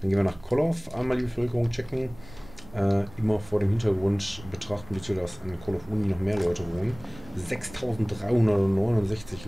Dann gehen wir nach Kolov, einmal die Bevölkerung checken. Äh, immer vor dem Hintergrund betrachten bitte, dass in Call of Uni noch mehr Leute wohnen. 6369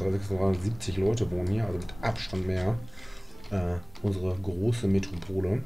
670 Leute wohnen hier, also mit Abstand mehr äh, unsere große Metropole.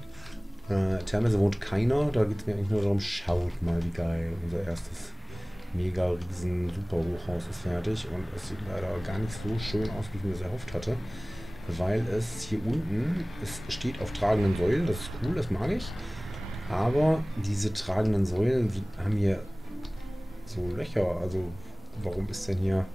Äh, Thermesse wohnt keiner, da geht es mir eigentlich nur darum, schaut mal wie geil. Unser erstes mega riesen super Hochhaus ist fertig und es sieht leider gar nicht so schön aus, wie ich mir das erhofft hatte. Weil es hier unten, es steht auf tragenden Säulen, das ist cool, das mag ich. Aber diese tragenden Säulen haben hier so Löcher, also warum ist denn hier...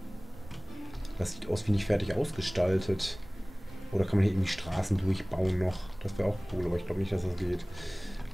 Das sieht aus wie nicht fertig ausgestaltet. Oder kann man hier irgendwie Straßen durchbauen noch? Das wäre auch cool, aber ich glaube nicht, dass das geht.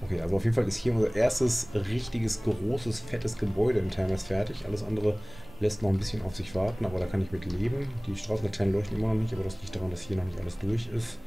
Okay, also auf jeden Fall ist hier unser erstes richtiges, großes, fettes Gebäude in Thermes fertig. Alles andere lässt noch ein bisschen auf sich warten, aber da kann ich mit leben. Die Straßenlaternen leuchten immer noch nicht, aber das liegt daran, dass hier noch nicht alles durch ist.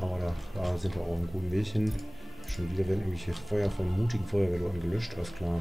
Aber da, da sind wir auch auf einem guten Weg hin. Schon wieder werden irgendwelche Feuer von mutigen Feuerwehrleuten gelöscht, alles klar.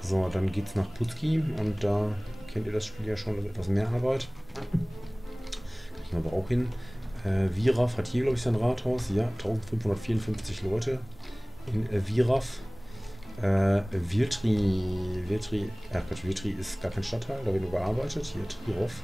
So, dann geht's nach Putski und da kennt ihr das Spiel ja schon, das ist etwas mehr Arbeit. Kriegen wir aber auch hin. Äh, Viraf hat hier, glaube ich, sein Rathaus. Ja, 1554 Leute in äh, Viraf. Äh, Virtri, Virtri, ja Quatsch, Virtri ist gar kein Stadtteil, da wird nur gearbeitet. Hier, Trirov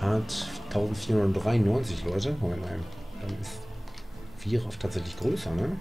hat 1493 Leute. Moment, nein, dann ist Viraf tatsächlich größer, ne?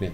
Ne,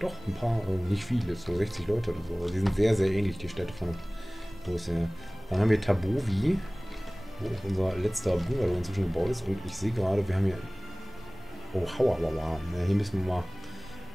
doch, ein paar, also nicht viele, so 60 Leute oder so. Aber die sind sehr, sehr ähnlich, die Städte von Größe. Dann haben wir Tabovi, wo auch unser letzter Bungalow inzwischen gebaut ist. Und ich sehe gerade, wir haben hier... Oh, Hauawawa. Ja, hier müssen wir mal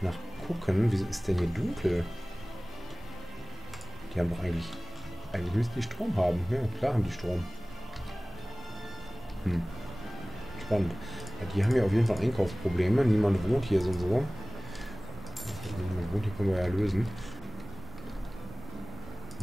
nachgucken. Wieso ist denn hier dunkel? Die haben doch eigentlich... Eigentlich müssten die Strom haben. Ja, klar haben die Strom. Hm. Spannend. Die haben ja auf jeden Fall Einkaufsprobleme. Niemand wohnt hier so und so. Niemand wohnt hier, können wir ja lösen.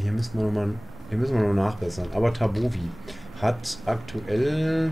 Hier müssen wir nochmal... Hier müssen wir noch nachbessern. Aber Tabovi hat aktuell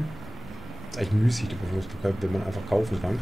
eigentlich müßig die Bevölkerungsbekannt, wenn man einfach kaufen kann.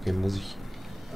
Okay, muss ich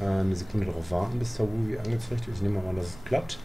äh, eine Sekunde darauf warten, bis Tabuvi angezeigt wird. Ich nehme mal an, dass es klappt.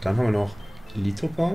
Dann haben wir noch Litopa.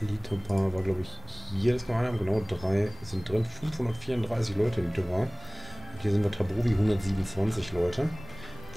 Litopa war, glaube ich, hier das haben. Genau, drei sind drin. 534 Leute in Litopa. Und hier sind wir Tabovi 127 Leute.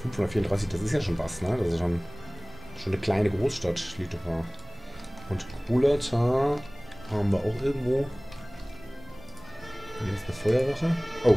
534, das ist ja schon was, ne? Das ist schon, schon eine kleine Großstadt, Litopa. Und Kulata haben wir auch irgendwo. Hier ist eine Feuerwache. Oh.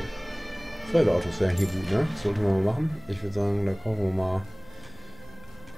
Feuerwehrautos wären hier gut, ne? Sollten wir mal machen. Ich würde sagen, da kaufen wir mal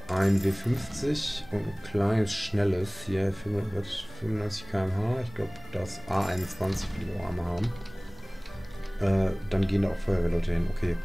ein W50 und ein kleines schnelles hier 95 km/h. Ich glaube, das A21 will ich auch haben. Äh, dann gehen da auch Feuerwehrleute hin. Okay.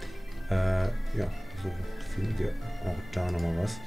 Äh, ja, so finden wir auch da nochmal was.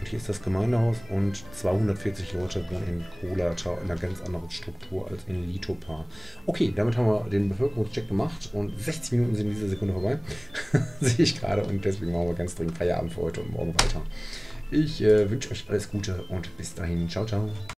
Und hier ist das Gemeindehaus und 240 Leute wohnen in Kola in einer ganz anderen Struktur als in Litopar. Okay, damit haben wir den Bevölkerungscheck gemacht und 60 Minuten sind in dieser Sekunde vorbei. Sehe ich gerade und deswegen machen wir ganz dringend Feierabend für heute und morgen weiter. Ich äh, wünsche euch alles Gute und bis dahin. Ciao, ciao.